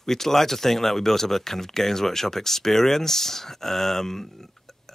we'd like to think that we built up a kind of Games Workshop experience um,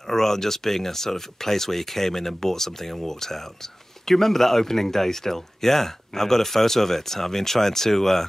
rather than just being a sort of place where you came in and bought something and walked out. Do you remember that opening day still? Yeah, Yeah. I've got a photo of it. I've been trying to uh,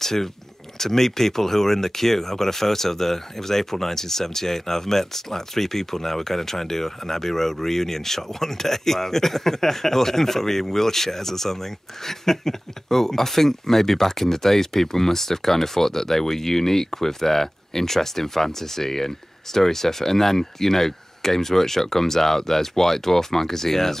to to meet people who were in the queue. I've got a photo of the. It was April 1978, and I've met like three people now. We're going to try and do an Abbey Road reunion shot one day, Wow. all in probably in wheelchairs or something. Well, I think maybe back in the days, people must have kind of thought that they were unique with their interest in fantasy and story stuff. And then, you know, Games Workshop comes out, there's White Dwarf magazine Yeah. as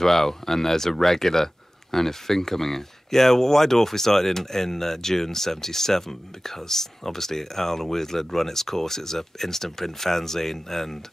well, and there's a regular kind of thing coming in. Yeah, well, White Dwarf we started in in uh, June '77 because obviously Owl and Weasel had run its course. It was a instant print fanzine, and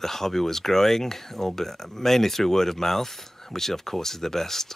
the hobby was growing, albeit mainly through word of mouth, which of course is the best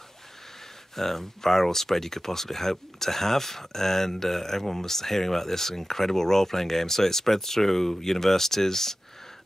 um, viral spread you could possibly hope to have. And uh, everyone was hearing about this incredible role playing game, so it spread through universities.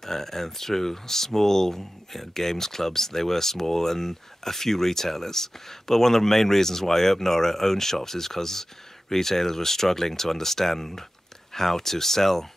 Uh, and through small you know, games clubs, they were small, and a few retailers. But one of the main reasons why I opened our own shops is because retailers were struggling to understand how to sell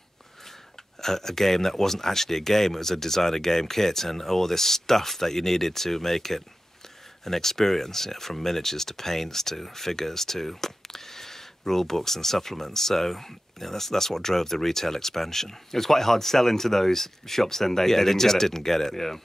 a, a game that wasn't actually a game. It was a designer game kit and all this stuff that you needed to make it an experience, you know, from miniatures to paints to figures to rule books and supplements. So you know, that's that's what drove the retail expansion. It was quite hard selling to those shops then. They, yeah, they they, didn't just get it. didn't get it. Yeah.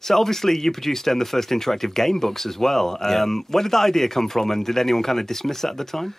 So obviously you produced um, the first interactive game books as well. Yeah. Um, Where did that idea come from, and did anyone kind of dismiss it at the time?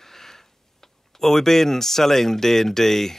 Well, we've been selling D and D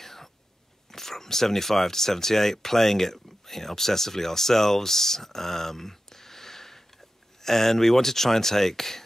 from seventy five to seventy eight, playing it you know, obsessively ourselves, um, and we wanted to try and take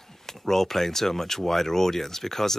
role playing to a much wider audience because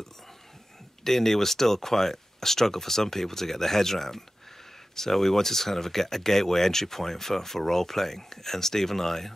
and D was still quite a struggle for some people to get their heads around. So we wanted to kind of get a gateway entry point for, for role playing, and Steve and I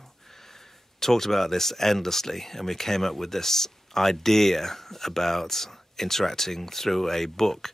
talked about this endlessly, and we came up with this idea about interacting through a book.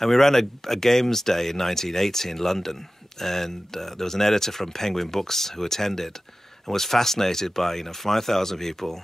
And we ran a, a games day in 1980 in London, and uh, there was an editor from Penguin Books who attended and was fascinated by you know 5,000 people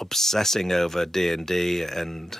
obsessing over D and D and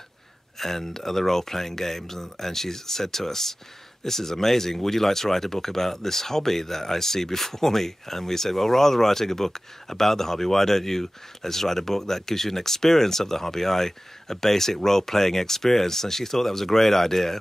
and other role playing games, and, and she said to us. This is amazing. Would you like to write a book about this hobby that I see before me? And we said, well, rather writing a book about the hobby, why don't you let's write a book that gives you an experience of the hobby, I a basic role playing experience. And she thought that was a great idea.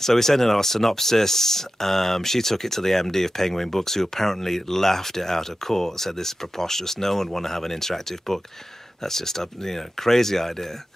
So we sent in our synopsis. Um, she took it to the MD of Penguin Books, who apparently laughed it out of court. Said this is preposterous. No one would want to have an interactive book. That's just a you know crazy idea.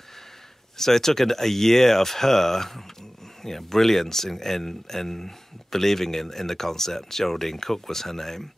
So it took a, a year of her, you know, brilliance in in, in believing in, in the concept. Geraldine Cook was her name.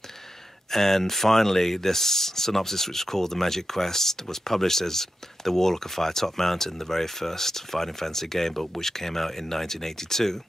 And finally, this synopsis, which was called The Magic Quest, was published as The Warlock of Firetop Mountain, the very first Fighting Fantasy game book, which came out in 1982.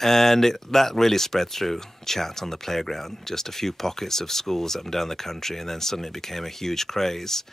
And it, that really spread through chat on the playground, just a few pockets of schools up and down the country, and then suddenly it became a huge craze.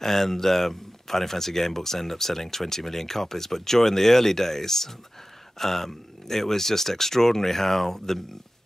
And um, Fighting Fantasy game books ended up selling 20 million copies. But during the early days, um, it was just extraordinary how the,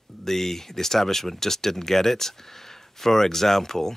the the establishment just didn't get it. For example,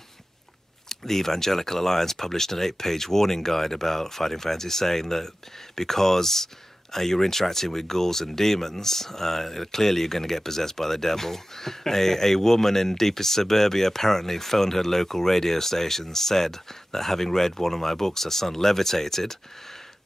the Evangelical Alliance published an eight-page warning guide about fighting fantasy, saying that because uh, you're interacting with ghouls and demons, uh, clearly you're going to get possessed by the devil. a, a woman in deepest suburbia apparently phoned her local radio station, said that having read one of my books, her son levitated.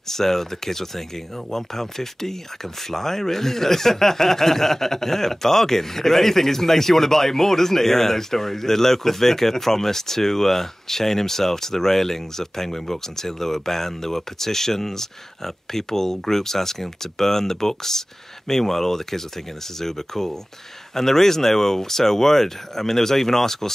So the kids were thinking, "Oh, one pound fifty? I can fly, really? That's, yeah, bargain." If anything, it makes you want to buy it more, doesn't it? Hearing those stories. The local vicar promised to uh, chain himself to the railings of Penguin Books until they were banned. There were petitions, uh, people, groups asking him to burn the books. Meanwhile, all the kids were thinking this is uber cool. And the reason they were so worried, I mean, there was even articles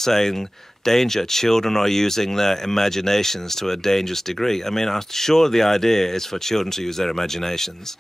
saying, danger, children are using their imaginations to a dangerous degree. I mean, I'm sure the idea is for children to use their imaginations.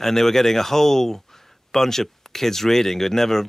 And they were getting a whole bunch of kids reading who had never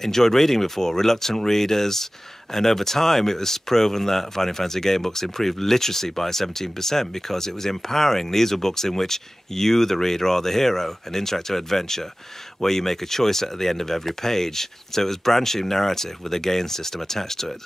enjoyed reading before, reluctant readers. And over time, it was proven that Fighting Fantasy game books improved literacy by 17% because it was empowering. These were books in which you, the reader, are the hero, an interactive adventure where you make a choice at the end of every page. So it was branching narrative with a gain system attached to it.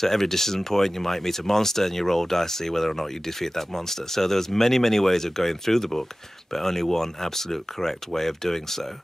So every decision point, you might meet a monster and you roll dice to see whether or not you defeat that monster. So there was many, many ways of going through the book, but only one absolute correct way of doing so.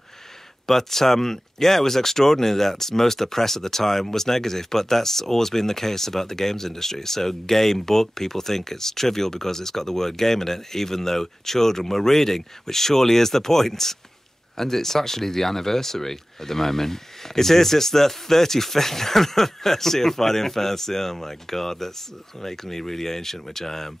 But um, yeah, it was extraordinary that most of the press at the time was negative. But that's always been the case about the games industry. So, game book, people think it's trivial because it's got the word game in it, even though children were reading, which surely is the point. And it's actually the anniversary at the moment. It is. It's the 35th anniversary of Fighting Fantasy. Oh my God, that's making me really ancient, which I am.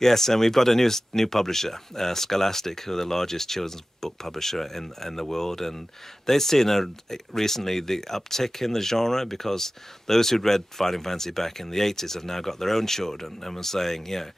Yes, and we've got a new new publisher, uh, Scholastic, who are the largest children's book publisher in in the world, and they've seen a, recently the uptick in the genre because those who'd read Fighting Fantasy back in the 80s have now got their own children and were saying, yeah,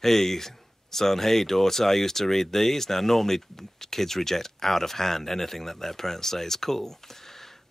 hey, son, hey, daughter, I used to read these. Now, normally kids reject out of hand anything that their parents say is cool.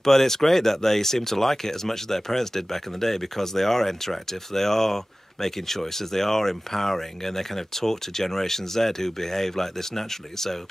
But it's great that they seem to like it as much as their parents did back in the day because they are interactive, they are making choices, they are empowering, and they kind of talk to Generation Z who behave like this naturally. So,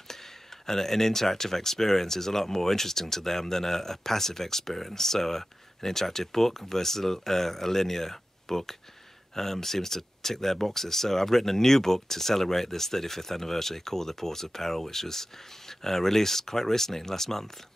an, an interactive experience is a lot more interesting to them than a, a passive experience. So, uh, an interactive book versus a, a linear book um, seems to tick their boxes. So, I've written a new book to celebrate this 35th anniversary called The Port of Peril, which was uh, released quite recently, last month.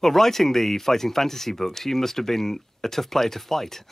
Well, writing the fighting fantasy books, you must have been a tough player to fight.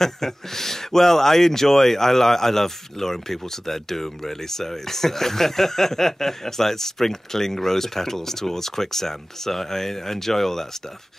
well, I enjoy. I like. I love luring people to their doom. Really, so it's uh, it's like sprinkling rose petals towards quicksand. So I, I enjoy all that stuff.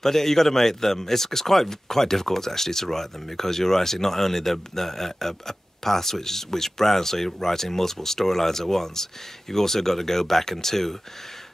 But you got to make them. It's, it's quite quite difficult actually to write them because you're writing not only the, the a, a path which which brands, so you're writing multiple storylines at once. You've also got to go back and two.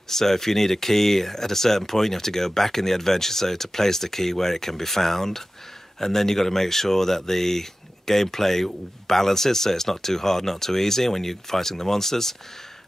So if you need a key at a certain point, you have to go back in the adventure so to place the key where it can be found and then you've got to make sure that the gameplay balances so it's not too hard, not too easy when you're fighting the monsters.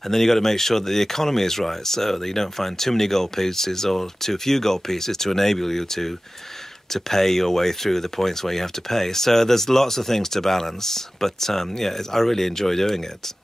And then you've got to make sure that the economy is right so that you don't find too many gold pieces or too few gold pieces to enable you to to pay your way through the points where you have to pay. So there's lots of things to balance, but um, yeah, I really enjoy doing it.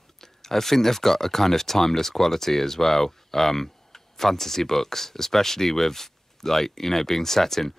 I think they've got a kind of timeless quality as well. Um, fantasy books, especially with like you know being set in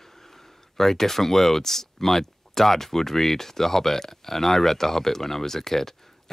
very different worlds. My dad would read The Hobbit, and I read The Hobbit when I was a kid.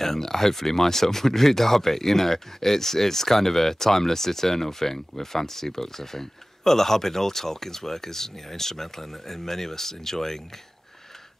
And hopefully my son would read The Hobbit. You know, it's it's kind of a timeless, eternal thing with fantasy books. I think. Well, The Hobbit and all Tolkien's work is you know instrumental in, in many of us enjoying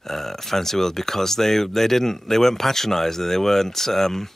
uh, fantasy world because they they didn't they weren't patronised they weren't um,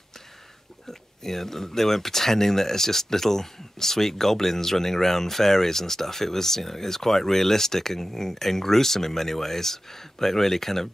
you know, they weren't pretending that it's just little sweet goblins running around fairies and stuff. It was, you know, it was quite realistic and, and gruesome in many ways, but it really kind of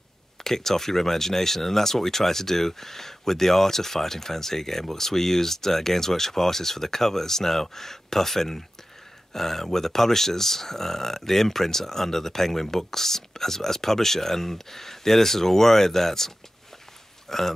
kicked off your imagination. And that's what we try to do with the art of fighting fantasy game books. We used uh, Games Workshop artists for the covers. Now, Puffin uh, were the publishers, uh, the imprint under the Penguin Books as, as publisher, and the editors were worried that uh,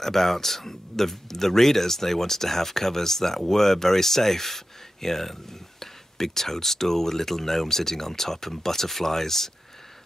about the the readers. They wanted to have covers that were very safe. Yeah, big toadstool with little gnome sitting on top and butterflies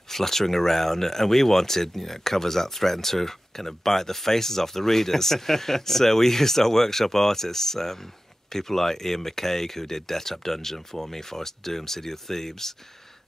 fluttering around. And we wanted you know, covers that threatened to kind of bite the faces off the readers. so we used our workshop artists, um, people like Iain McCaig, who did Deathtrap Dungeon for me, Forest of Doom, City of Thieves,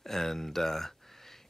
and. Uh,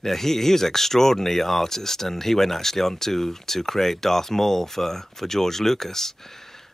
know he he was an extraordinary artist, and he went actually on to to create Darth Maul for for George Lucas.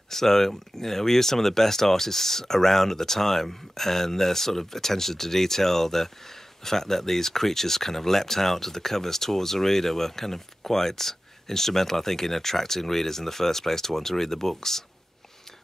So you know, we used some of the best artists around at the time, and their sort of attention to detail, the the fact that these creatures kind of leapt out of the covers towards the reader were kind of quite instrumental, I think, in attracting readers in the first place to want to read the books.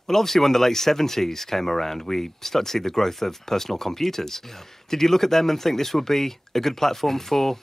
Well, obviously, when the late 70s came around, we started to see the growth of personal computers. Yeah. Did you look at them and think this would be a good platform for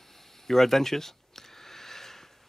your adventures?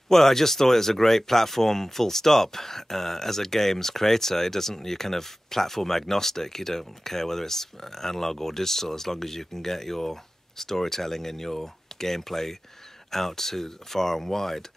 Well, I just thought it was a great platform, full stop. Uh, as a games creator, it doesn't, you're kind of platform agnostic. You don't care whether it's analog or digital, as long as you can get your storytelling and your gameplay out to far and wide.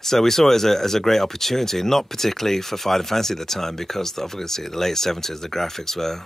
So we saw it as a, as a great opportunity, not particularly for Fighting Fantasy at the time, because obviously in the late 70s, the graphics were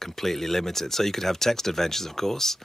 completely limited. So you could have text adventures, of course.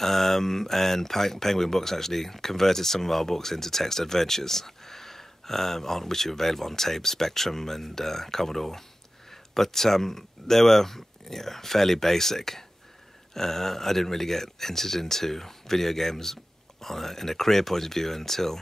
Um, and Penguin Books actually converted some of our books into text adventures, um, on which are available on tape, Spectrum, and uh, Commodore. But um, they were you know, fairly basic. Uh, I didn't really get entered into video games a, in a career point of view until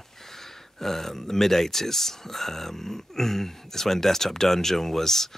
um, the mid 80s. Um, it's when Deathtrap Dungeon was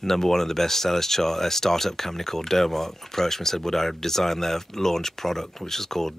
number one of the best sellers chart, a startup company called Domark approached me and said, Would I design their launch product, which was called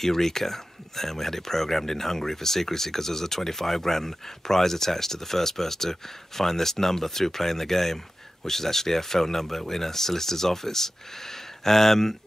Eureka? And we had it programmed in Hungary for secrecy because there was a 25 grand prize attached to the first person to find this number through playing the game, which is actually a phone number in a solicitor's office. Um,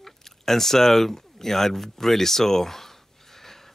and so, you know, I really saw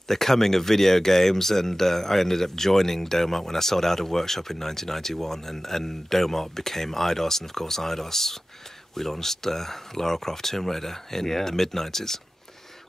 the coming of video games, and uh, I ended up joining Domark when I sold out of Workshop in 1991, and, and Domark became Eidos, and of course Eidos, we launched uh, Lara Croft Tomb Raider in Yeah. the mid 90s.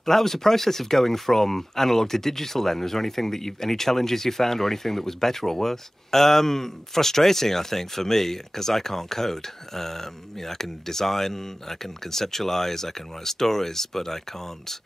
Well, how was the process of going from analog to digital then? Was there anything that you, any challenges you found or anything that was better or worse? Um, frustrating, I think, for me because I can't code. Um, you know, I can design, I can conceptualize, I can write stories, but I can't.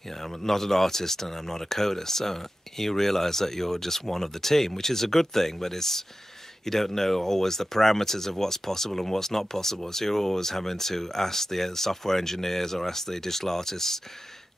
You know, I'm not an artist and I'm not a coder. So you realize that you're just one of the team, which is a good thing, but it's you don't know always the parameters of what's possible and what's not possible. So you're always having to ask the software engineers or ask the digital artists,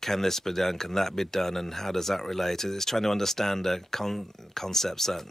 can this be done? Can that be done? And how does that relate? It's trying to understand uh, con- concepts that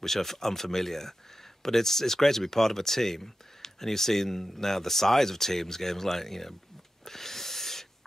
which are f- unfamiliar. But it's it's great to be part of a team, and you've seen now the size of teams. Games like you know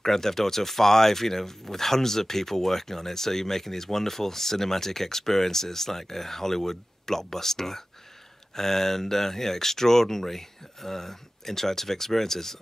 Grand Theft Auto Five, you know, with hundreds of people working on it. So you're making these wonderful cinematic experiences, like a Hollywood blockbuster, and uh, yeah, extraordinary uh, interactive experiences.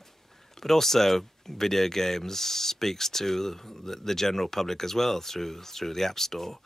But also, video games speaks to the, the general public as well through through the App Store.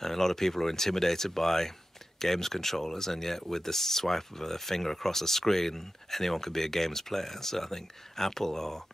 And a lot of people are intimidated by games controllers, and yet with the swipe of a finger across a screen, anyone could be a games player. So I think Apple are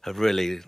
have really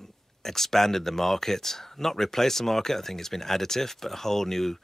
expanded the market, not replaced the market. I think it's been additive, but a whole new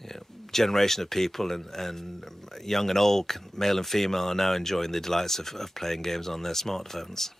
you know, generation of people and, and young and old, male and female, are now enjoying the delights of, of playing games on their smartphones.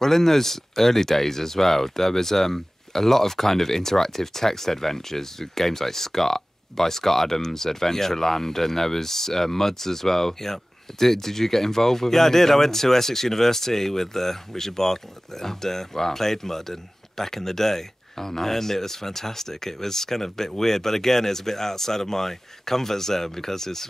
Well, in those early days as well, there was um, a lot of kind of interactive text adventures, games like Scott by Scott Adams, Adventureland, and there was uh, Muds as well. Yeah. Did, did you get involved with? Yeah, I did. I went there? to Essex University with uh, Richard Bartle and uh, Oh, wow. played Mud and back in the day. Oh, nice. And it was fantastic. It was kind of a bit weird, but again, it's a bit outside of my comfort zone because it's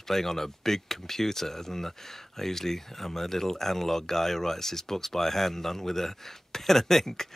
playing on a big computer. And I usually am a little analog guy who writes his books by hand on with a pen and ink.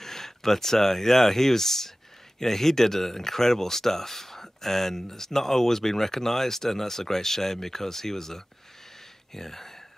But uh, yeah, he was, you know, he did uh, incredible stuff, and it's not always been recognised, and that's a great shame because he was a, yeah,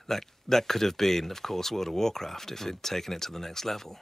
that that could have been, of course, World of Warcraft if he'd taken it to the next level.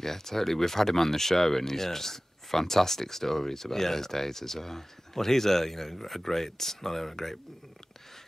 Yeah, totally. We've had him on the show, and he's Yeah. just fantastic stories about Yeah. those days as well. Well, he's a you know a great not only a great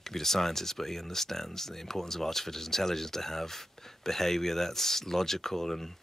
computer scientist, but he understands the importance of artificial intelligence to have behavior that's logical and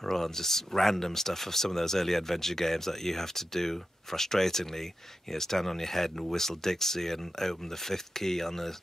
rather than just random stuff of some of those early adventure games that you have to do frustratingly. You know, stand on your head and whistle Dixie and open the fifth key on the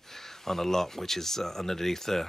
on a lock, which is uh, underneath the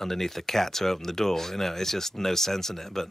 underneath the cat to open the door. You know, it's just no sense in it, but.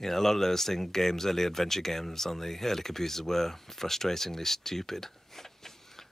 You know, a lot of those thing games, early adventure games on the early computers were frustratingly stupid.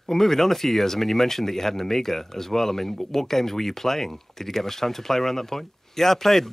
Well, moving on a few years, I mean, you mentioned that you had an Amiga as well. I mean, what games were you playing? Did you get much time to play around that point? Yeah, I played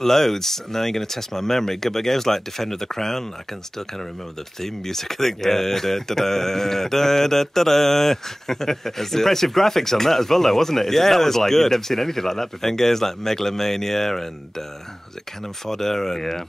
loads. Now you're going to test my memory. Good, But games like Defender of the Crown, I can still kind of remember the theme music. I think. Yeah. Impressive graphics on that as well, though, wasn't it? Yeah, that was was like good. you'd never seen anything like that before. And games like Megalomania and uh, was it Cannon Fodder? And, Yeah.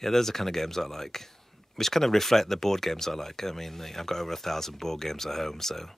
yeah, those are the kind of games I like, which kind of reflect the board games I like. I mean, I've got over a thousand board games at home, so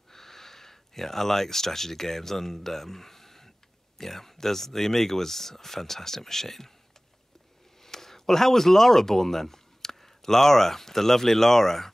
yeah, I like strategy games. And um, yeah, the Amiga was a fantastic machine. Well, how was Lara born then? Lara, the lovely Lara.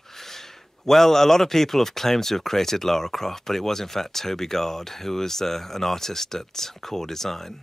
Well, a lot of people have claimed to have created Lara Croft, but it was in fact Toby Gard, who was uh, an artist at Core Design.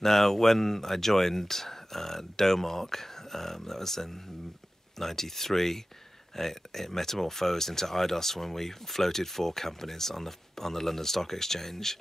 Now, when I joined uh, Domark, um, that was in '93, it, it metamorphosed into Eidos when we floated four companies on the on the London Stock Exchange.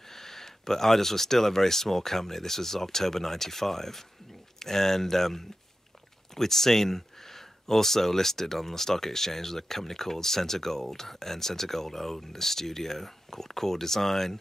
But Eidos was still a very small company. This was October '95, and um, we'd seen also listed on the stock exchange was a company called CentreGold, and CentreGold owned a studio called Core Design.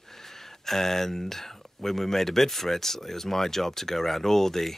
And when we made a bid for it, it was my job to go around all the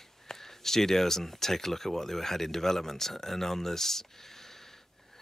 studios and take a look at what they had in development. And on this,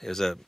it was a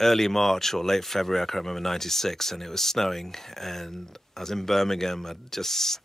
early March or late February, I can't remember, 96, and it was snowing. And I was in Birmingham. I'd just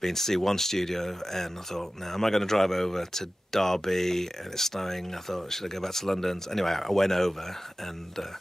been to see one studio, and I thought, now, am I going to drive over to Derby and it's snowing? I thought, should I go back to London? Anyway, I went over and uh,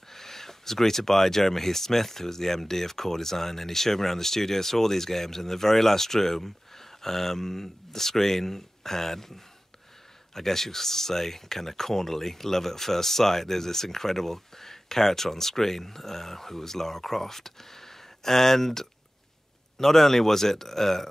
was greeted by Jeremy Heath Smith, who was the MD of Core Design, and he showed me around the studio, saw all these games. In the very last room, um, the screen had I guess you could say, kind of cornerly, love at first sight. There's this incredible character on screen uh, who was Lara Croft. And not only was it uh,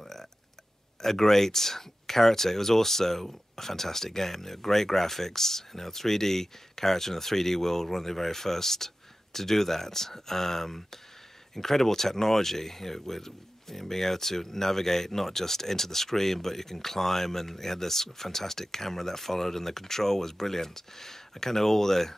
a great character, it was also a fantastic game. great graphics, you know, 3D character in a 3D world, one of the very first to do that. Um, incredible technology you know, with know, being able to navigate not just into the screen, but you can climb. And he had this fantastic camera that followed, and the control was brilliant. And kind of all the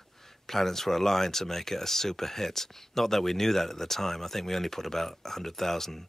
planets were aligned to make it a super hit. Not that we knew that at the time. I think we only put about 100,000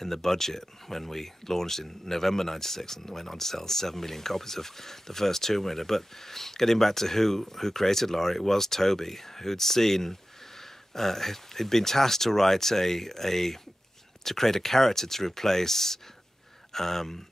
in the budget when we launched in November 96 and went on to sell 7 million copies of the first Tomb Raider. But getting back to who, who created Lara, it was Toby, who'd seen, uh, he'd been tasked to write a, a to create a character to replace um,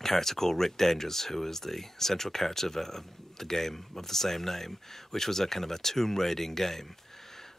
a character called Rick Dangerous, who was the central character of, a, of, the game of the same name, which was a kind of a tomb raiding game.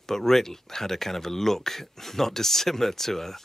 But Rick had a kind of a look not dissimilar to a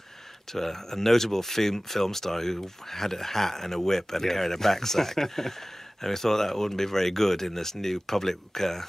to a, a notable film film star who had a hat and a whip and yeah. carried a backsack. and we thought that wouldn't be very good in this new public uh,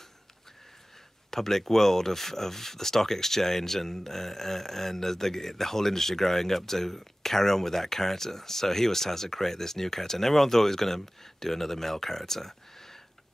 public world of, of the stock exchange and uh, uh, and the the whole industry growing up to carry on with that character. So he was tasked to create this new character, and everyone thought he was going to do another male character.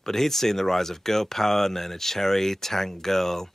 But he'd seen the rise of girl power and Neneh Cherry tank girl,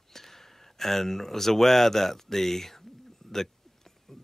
and was aware that the the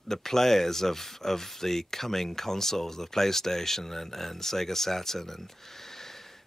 the players of, of the coming consoles, the PlayStation and, and Sega Saturn, and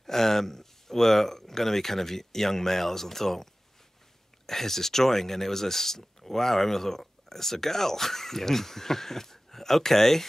um, were going to be kind of young males, and thought, this drawing, and it was this wow. I thought it's a girl. Yeah. okay,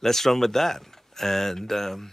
let's run with that. And um,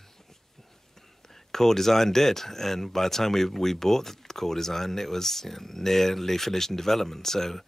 Core Design did, and by the time we we bought the Core Design, it was you know, nearly finished in development. So,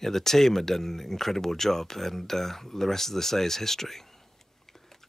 you know, the team had done an incredible job, and uh, the rest of the say is history.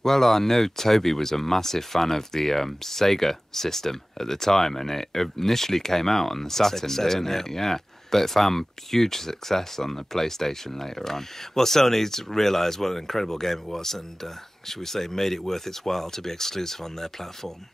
Well, I know Toby was a massive fan of the um, Sega system at the time, and it initially came out on the Saturn, Saturn didn't it? Yeah. But found huge success on the PlayStation later on. Well, Sony's realised what an incredible game it was, and uh, should we say, made it worth its while to be exclusive on their platform.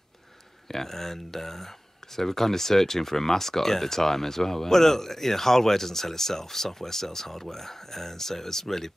Yeah. And uh, so we're kind of searching for a mascot yeah. at the time as well. Well, we? you know, hardware doesn't sell itself; software sells hardware, and so it was really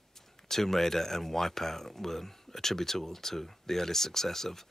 Tomb Raider and Wipeout were attributable to the early success of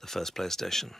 the first PlayStation.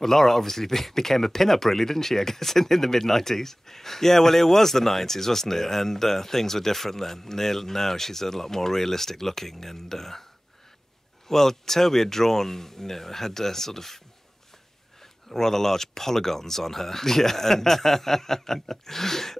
Well, Lara obviously be- became a pin-up, really, didn't she? I guess in, in the mid '90s. Yeah, well, it was the '90s, wasn't it? And uh, things were different then. Now she's a lot more realistic looking, and uh, well, Toby had drawn, you know, had uh, sort of rather large polygons on her. Yeah, and,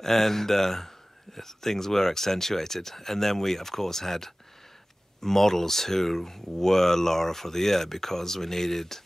and uh, things were accentuated. And then we, of course, had models who were Laura for the year because we needed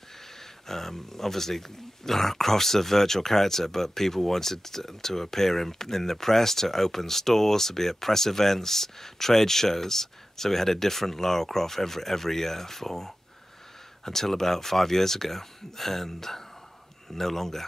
um, obviously, Lara Croft's a virtual character, but people wanted to, to appear in, in the press, to open stores, to be at press events, trade shows. So we had a different Lara Croft every every year for until about five years ago, and no longer.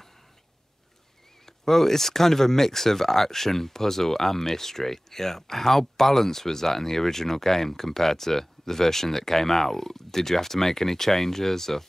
Well, it's kind of a mix of action, puzzle, and mystery. Yeah. How balanced was that in the original game compared to the version that came out? Did you have to make any changes? Or?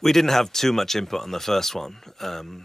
We didn't have too much input on the first one. Um,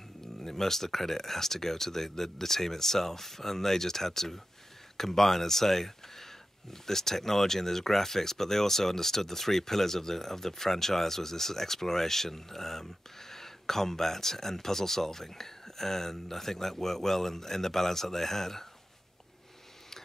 most of the credit has to go to the, the, the, team itself, and they just had to combine and say this technology and this graphics, but they also understood the three pillars of the of the franchise was this exploration, um, combat, and puzzle solving, and I think that worked well in, in the balance that they had.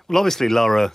Well, obviously, Lara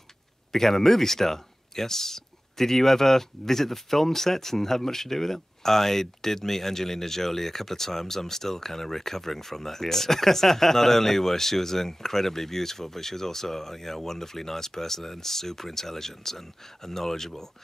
became a movie star. Yes. Did you ever visit the film sets and have much to do with it? I did meet Angelina Jolie a couple of times. I'm still kind of recovering from that. Yeah. not only was she was incredibly beautiful, but she was also a you know, wonderfully nice person and super intelligent and, and knowledgeable.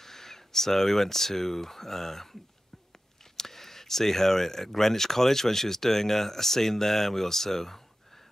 So we went to uh, see her at Greenwich College when she was doing a, a, scene there, and we also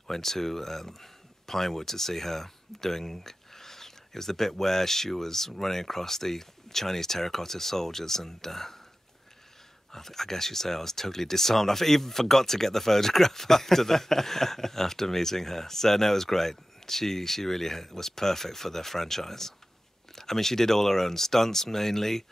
went to um, Pinewood to see her doing. It was the bit where she was running across the Chinese terracotta soldiers, and uh, I, th- I, guess you say I was totally disarmed. I even forgot to get the photograph after the, after meeting her. So no, it was great. She she really was perfect for the franchise. I mean, she did all her own stunts mainly.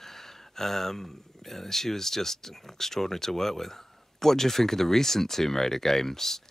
Um, she was just extraordinary to work with. What do you think of the recent Tomb Raider games?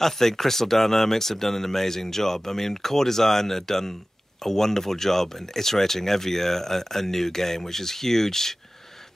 I think Crystal Dynamics have done an amazing job. I mean, Core Design have done a wonderful job in iterating every year a, a, new game, which is huge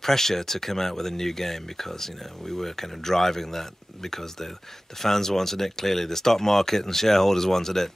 pressure to come out with a new game because you know we were kind of driving that because the the fans wanted it clearly, the stock market and shareholders wanted it,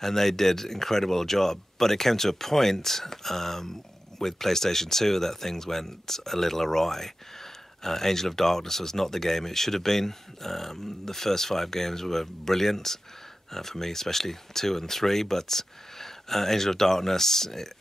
and they did incredible job. But it came to a point um, with PlayStation Two that things went a little awry. Uh, Angel of Darkness was not the game it should have been. Um, the first five games were brilliant uh, for me, especially two and three. But uh, Angel of Darkness, it,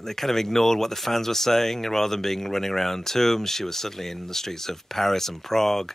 they kind of ignored what the fans were saying. Rather than being running around tombs, she was suddenly in the streets of Paris and Prague.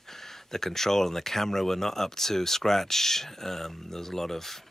The control and the camera were not up to scratch. Um, there was a lot of,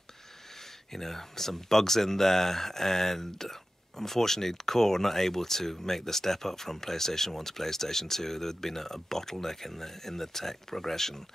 you know, some bugs in there, and unfortunately, Core were not able to make the step up from PlayStation One to PlayStation Two. There had been a, a bottleneck in the in the tech progression,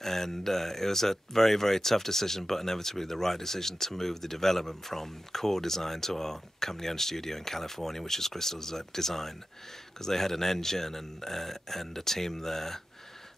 and uh, it was a very very tough decision, but inevitably the right decision to move the development from Core Design to our company-owned studio in California, which is Crystal Design, because they had an engine and uh, and a team there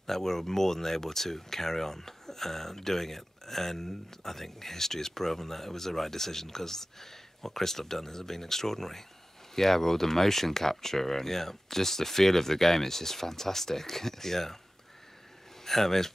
that were more than able to carry on uh, doing it. And I think history has proven that it was the right decision because what Crystal have done has been extraordinary. Yeah, well, the motion capture and yeah. just the feel of the game is just fantastic. yeah. I mean, it's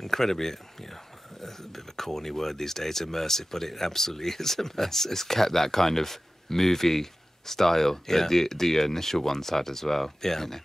incredibly, you know, a bit of a corny word these days, immersive, but it absolutely is immersive. It's kept that kind of movie style yeah. that the, the initial ones had as well. Yeah. You know.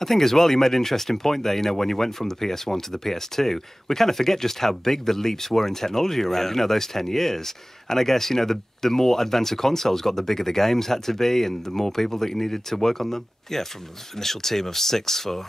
I think as well, you made an interesting point there. You know, when you went from the PS1 to the PS2, we kind of forget just how big the leaps were in technology around, yeah. you know, those 10 years. And I guess, you know, the, the more advanced the consoles got, the bigger the games had to be and the more people that you needed to work on them. Yeah, from the initial team of six for,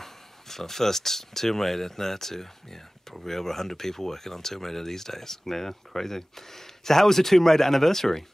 first Tomb Raider now to, yeah, probably over 100 people working on Tomb Raider these days. Yeah, crazy. So, how was the Tomb Raider anniversary?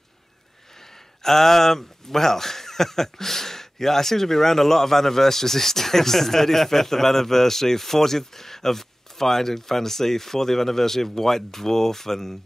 Um, well, Yeah, I seem to be around a lot of anniversaries these days. 35th of anniversary, 40th of Final Fantasy, 40th anniversary of White Dwarf, and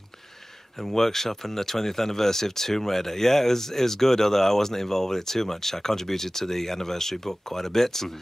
and Workshop, and the 20th anniversary of Tomb Raider. Yeah, it was it was good, although I wasn't involved with it too much. I contributed to the anniversary book quite a bit, mm-hmm.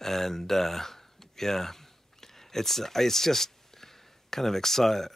And uh, yeah, it's it's just kind of exciting.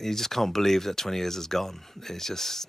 You just can't believe that 20 years has gone. It's just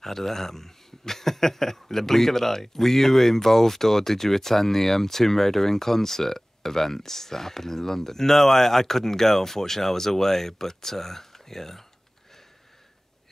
how did that happen? the blink of an eye. were you involved or did you attend the um, Tomb Raider in concert events that happened in London? No, I, I couldn't go. Unfortunately, I was away. But uh, yeah,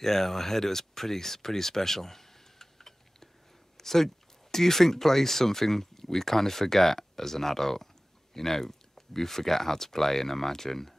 yeah, I heard it was pretty pretty special. So, do you think play is something we kind of forget as an adult? You know, we forget how to play and imagine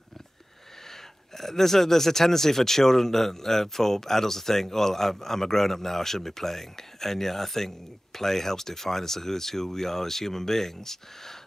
there's a there's a tendency for children uh, for adults to think, "Well, I'm, I'm a grown up now. I shouldn't be playing." And yeah, I think play helps define us who who we are as human beings.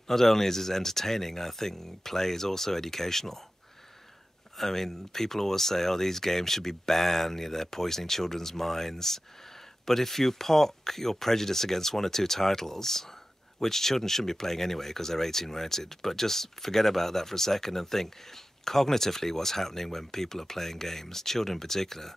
Not only is it entertaining, I think play is also educational. I mean, people always say, "Oh, these games should be banned. You know, they're poisoning children's minds." But if you park your prejudice against one or two titles, which children shouldn't be playing anyway because they're 18 rated, but just forget about that for a second and think cognitively what's happening when people are playing games, children in particular.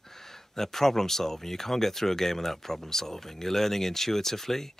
They're problem solving. You can't get through a game without problem solving. You're learning intuitively.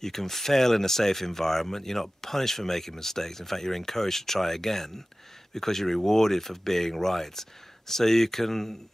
You can fail in a safe environment. You're not punished for making mistakes. In fact, you're encouraged to try again because you're rewarded for being right. So you can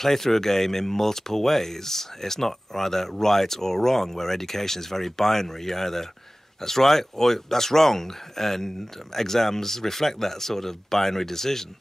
play through a game in multiple ways. It's not either right or wrong, where education is very binary. You either that's right or that's wrong. And exams reflect that sort of binary decision.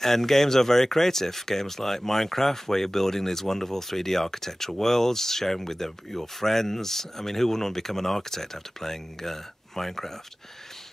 And games are very creative. Games like Minecraft, where you're building these wonderful 3D architectural worlds, sharing with the, your friends. I mean, who wouldn't want to become an architect after playing uh, Minecraft?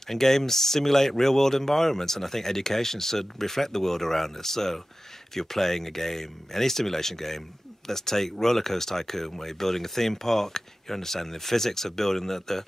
And games simulate real world environments, and I think education should reflect the world around us. So, if you're playing a game, any simulation game, let's take Roller Coaster Tycoon, where you're building a theme park, you're understanding the physics of building the, the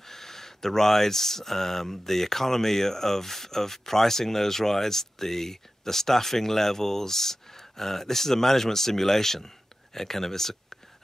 the rides, um, the economy of of pricing those rides, the the staffing levels. Uh, this is a management simulation. It kind of it's a,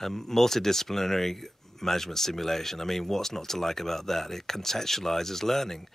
a multidisciplinary management simulation. I mean, what's not to like about that? It contextualizes learning,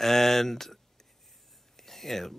and you know,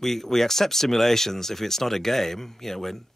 we we accept simulations if it's not a game. You know, when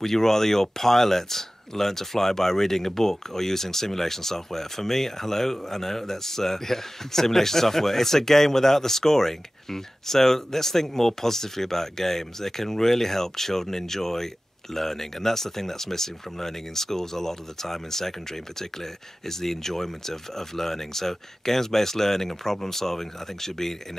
would you rather your pilot learn to fly by reading a book or using simulation software? For me, hello, I know that's uh, yeah. simulation software. It's a game without the scoring. Mm. So let's think more positively about games. They can really help children enjoy learning and that's the thing that's missing from learning in schools a lot of the time in secondary in particular is the enjoyment of, of learning so games-based learning and problem solving i think should be in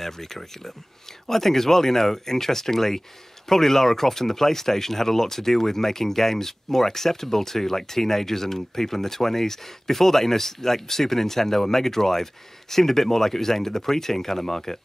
every curriculum well, i think as well you know interestingly probably Lara Croft and the PlayStation had a lot to do with making games more acceptable to like teenagers and people in the 20s. Before that, you know, like Super Nintendo and Mega Drive seemed a bit more like it was aimed at the preteen kind of market.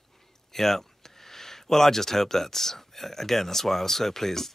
Yeah. Well, I just hope that, uh, again, that's why I was so pleased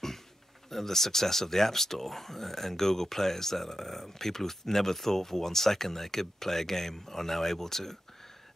the success of the App Store uh, and Google Play is that uh, people who never thought for one second they could play a game are now able to.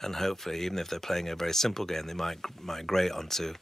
And hopefully, even if they're playing a very simple game, they might migrate onto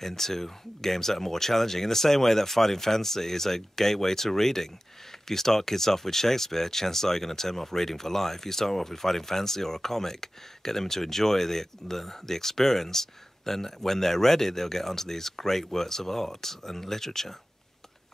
into games that are more challenging. In the same way that Fighting Fantasy is a gateway to reading. If you start kids off with Shakespeare, chances are you're going to turn them off reading for life. If you start off with Fighting Fantasy or a comic, get them to enjoy the, the, the experience, then when they're ready, they'll get onto these great works of art and literature.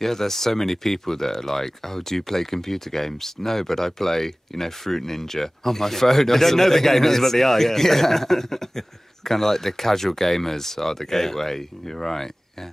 Yeah, there's so many people that are like, "Oh, do you play computer games?" No, but I play, you know, Fruit Ninja on my phone. I don't know the gamers, but they are. Yeah. yeah. kind of like the casual gamers are the gateway. Yeah. You're right. Yeah.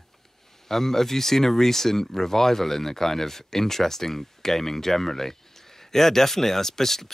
Um, have you seen a recent revival in the kind of interesting gaming generally? Yeah, definitely. Especially,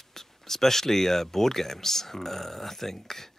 especially uh, board games. Mm. Uh, I think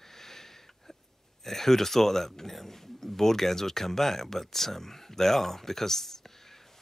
who'd have thought that you know, board games would come back, but um, they are because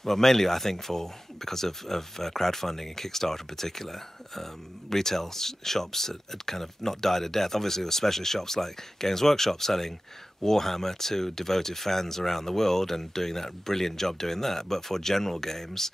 well, mainly I think for because of, of uh, crowdfunding and Kickstarter in particular, um, retail shops had, had, kind of not died a death. Obviously, there were specialist shops like Games Workshop selling Warhammer to devoted fans around the world and doing that brilliant job doing that. But for general games,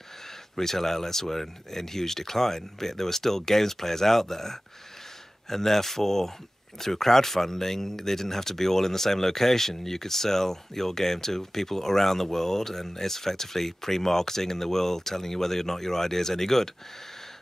retail outlets were in, in huge decline. But there were still games players out there, and therefore through crowdfunding, they didn't have to be all in the same location. You could sell your game to people around the world, and it's effectively pre marketing in the world telling you whether or not your idea is any good.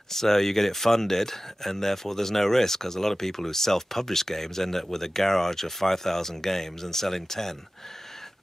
So you get it funded, and therefore there's no risk because a lot of people who self publish games end up with a garage of 5,000 games and selling 10.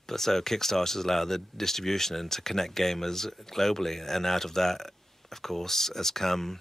But so Kickstarter allow the distribution and to connect gamers globally, and out of that, of course, has come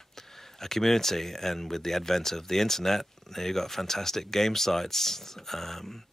a community. And with the advent of the internet, you've got fantastic game sites, um,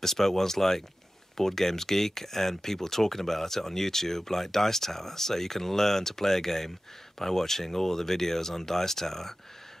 bespoke ones like Board Games Geek, and people talking about it on YouTube, like Dice Tower. So you can learn to play a game by watching all the videos on Dice Tower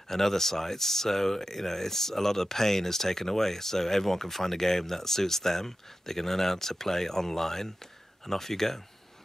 and other sites. So you know, it's a lot of pain is taken away. So everyone can find a game that suits them. They can learn how to play online, and off you go.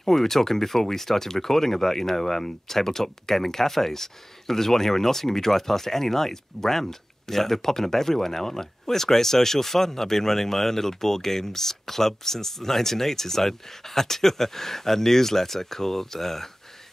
Well, we were talking before we started recording about you know um, tabletop gaming cafes. You know, there's one here in Nottingham. You drive past it any night; it's rammed. It's yeah. like they're popping up everywhere now, aren't they? Well, it's great social fun. I've been running my own little board games club since the 1980s. I, I do a, a newsletter called uh,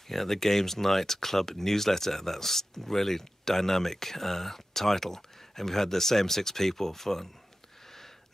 you know, the Games Night Club newsletter. That's really dynamic uh, title. And we've had the same six people for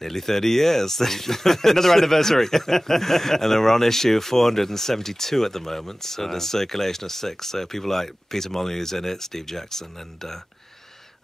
nearly 30 years. Another anniversary. and we're on issue 472 at the moment. So wow. there's circulation of six. So people like Peter Molyneux's in it, Steve Jackson, and uh,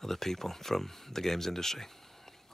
other people from the games industry.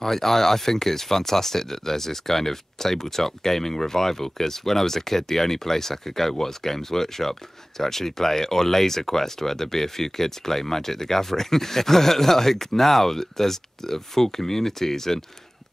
I, I, I, think it's fantastic that there's this kind of tabletop gaming revival because when I was a kid, the only place I could go was Games Workshop to actually play it, or Laser Quest, where there'd be a few kids playing Magic the Gathering. like now, there's full communities, and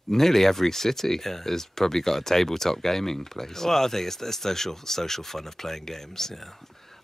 nearly every city yeah. has probably got a tabletop gaming place. Well, I think it's the social social fun of playing games. Yeah,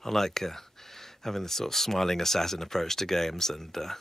I like uh, having the sort of smiling assassin approach to games and. Uh,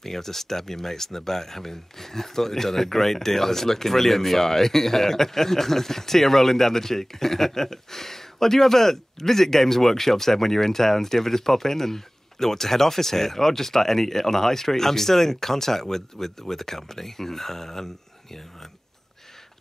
being able to stab your mates in the back, having thought you'd done a great deal. I was looking brilliant in the eye. Yeah. Tear rolling down the cheek. well, do you ever visit Games Workshops then when you're in towns? Do you ever just pop in and? What to head office here, or just like any on a high street? I'm still in contact with with with the company, mm-hmm. uh, and you know, I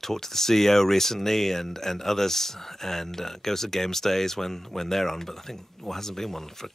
talked to the CEO recently and and others, and uh, goes to games days when when they're on. But I think well, hasn't been one for a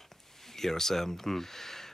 year or so. Mm.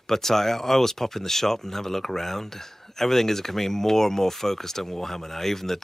But uh, I, I always pop in the shop and have a look around. everything is becoming more and more focused on Warhammer now. Even the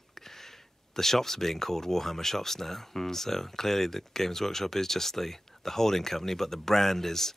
the shops are being called Warhammer shops now. Hmm. So clearly, the Games Workshop is just the the holding company, but the brand is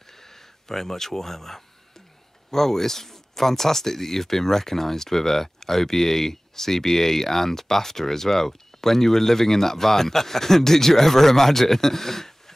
very much Warhammer. Well, it's fantastic that you've been recognised with a OBE, CBE, and BAFTA as well. When you were living in that van, did you ever imagine?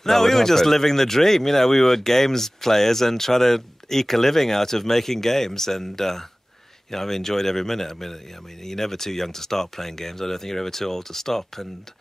No, we would were just living the dream. You know, we were games players and trying to eke a living out of making games. And uh, you know, I've enjoyed every minute. I mean, I mean, you're never too young to start playing games. I don't think you're ever too old to stop. And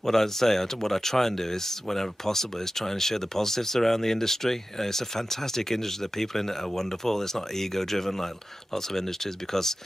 what I'd say, what I try and do is, whenever possible, is try and share the positives around the industry. You know, it's a fantastic industry. The people in it are wonderful. It's not ego-driven like lots of industries because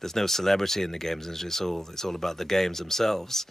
there's no celebrity in the games industry. It's all it's all about the games themselves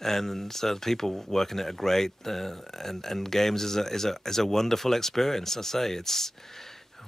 and so the people working it are great, uh, and and games is a is a is a wonderful experience. I say it's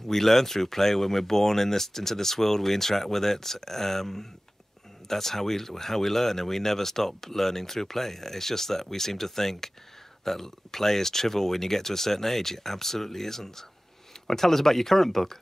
we learn through play when we're born in this into this world. We interact with it. Um, that's how we how we learn, and we never stop learning through play. It's just that we seem to think that play is trivial when you get to a certain age. It absolutely isn't. Well, tell us about your current book.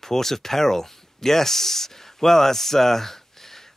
Port of Peril. Yes. Well, that's. Uh,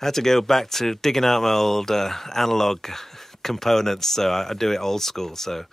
I had to go back to digging out my old uh, analog components, so I, I do it old school. So,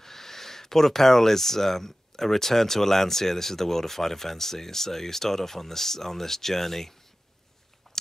Port of Peril is um, a return to Allansia. This is the world of Fighting Fantasy. So you start off on this on this journey,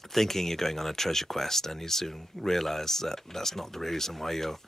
thinking you're going on a treasure quest, and you soon realise that that's not the reason why you're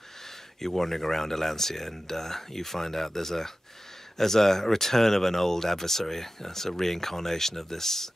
you're wandering around Allansia, and uh, you find out there's a there's a return of an old adversary. It's a reincarnation of this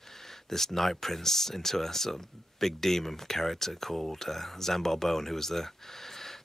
this night prince into a sort of big demon character called uh, Zanbar Bone, who was the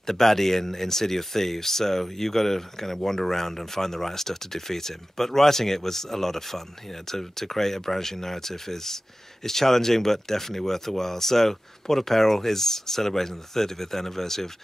the baddie in, in City of Thieves. So you've got to kind of wander around and find the right stuff to defeat him. But writing it was a lot of fun. You know, to to create a branching narrative is is challenging, but definitely worth the while. So Port of Peril is celebrating the 35th anniversary of,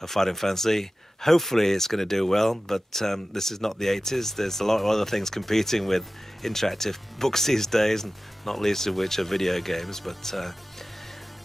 of Fighting Fantasy. Hopefully, it's going to do well, but um, this is not the 80s. There's a lot of other things competing with interactive books these days, and not least of which are video games. But uh,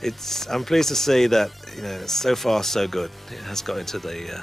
it's I'm pleased to see that you know so far so good. It has got into the. Uh,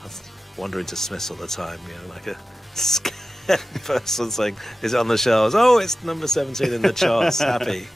I was wandering to Smiths all the time, you know, like a scared person saying, "Is it on the shelves?" Oh, it's number seventeen in the charts. Happy.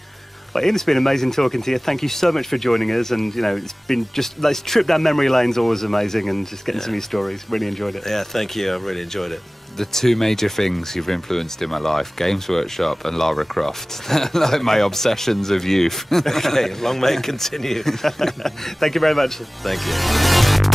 Well, Ian, it's been amazing talking to you. Thank you so much for joining us. And, you know, it's been just, this trip down memory lane's always amazing and just getting some of your stories. Really enjoyed it. Yeah, thank you. I really enjoyed it. The two major things you've influenced in my life Games Workshop and Lara Croft. like my obsessions of youth. Okay, long may it continue. Thank you very much. Thank you.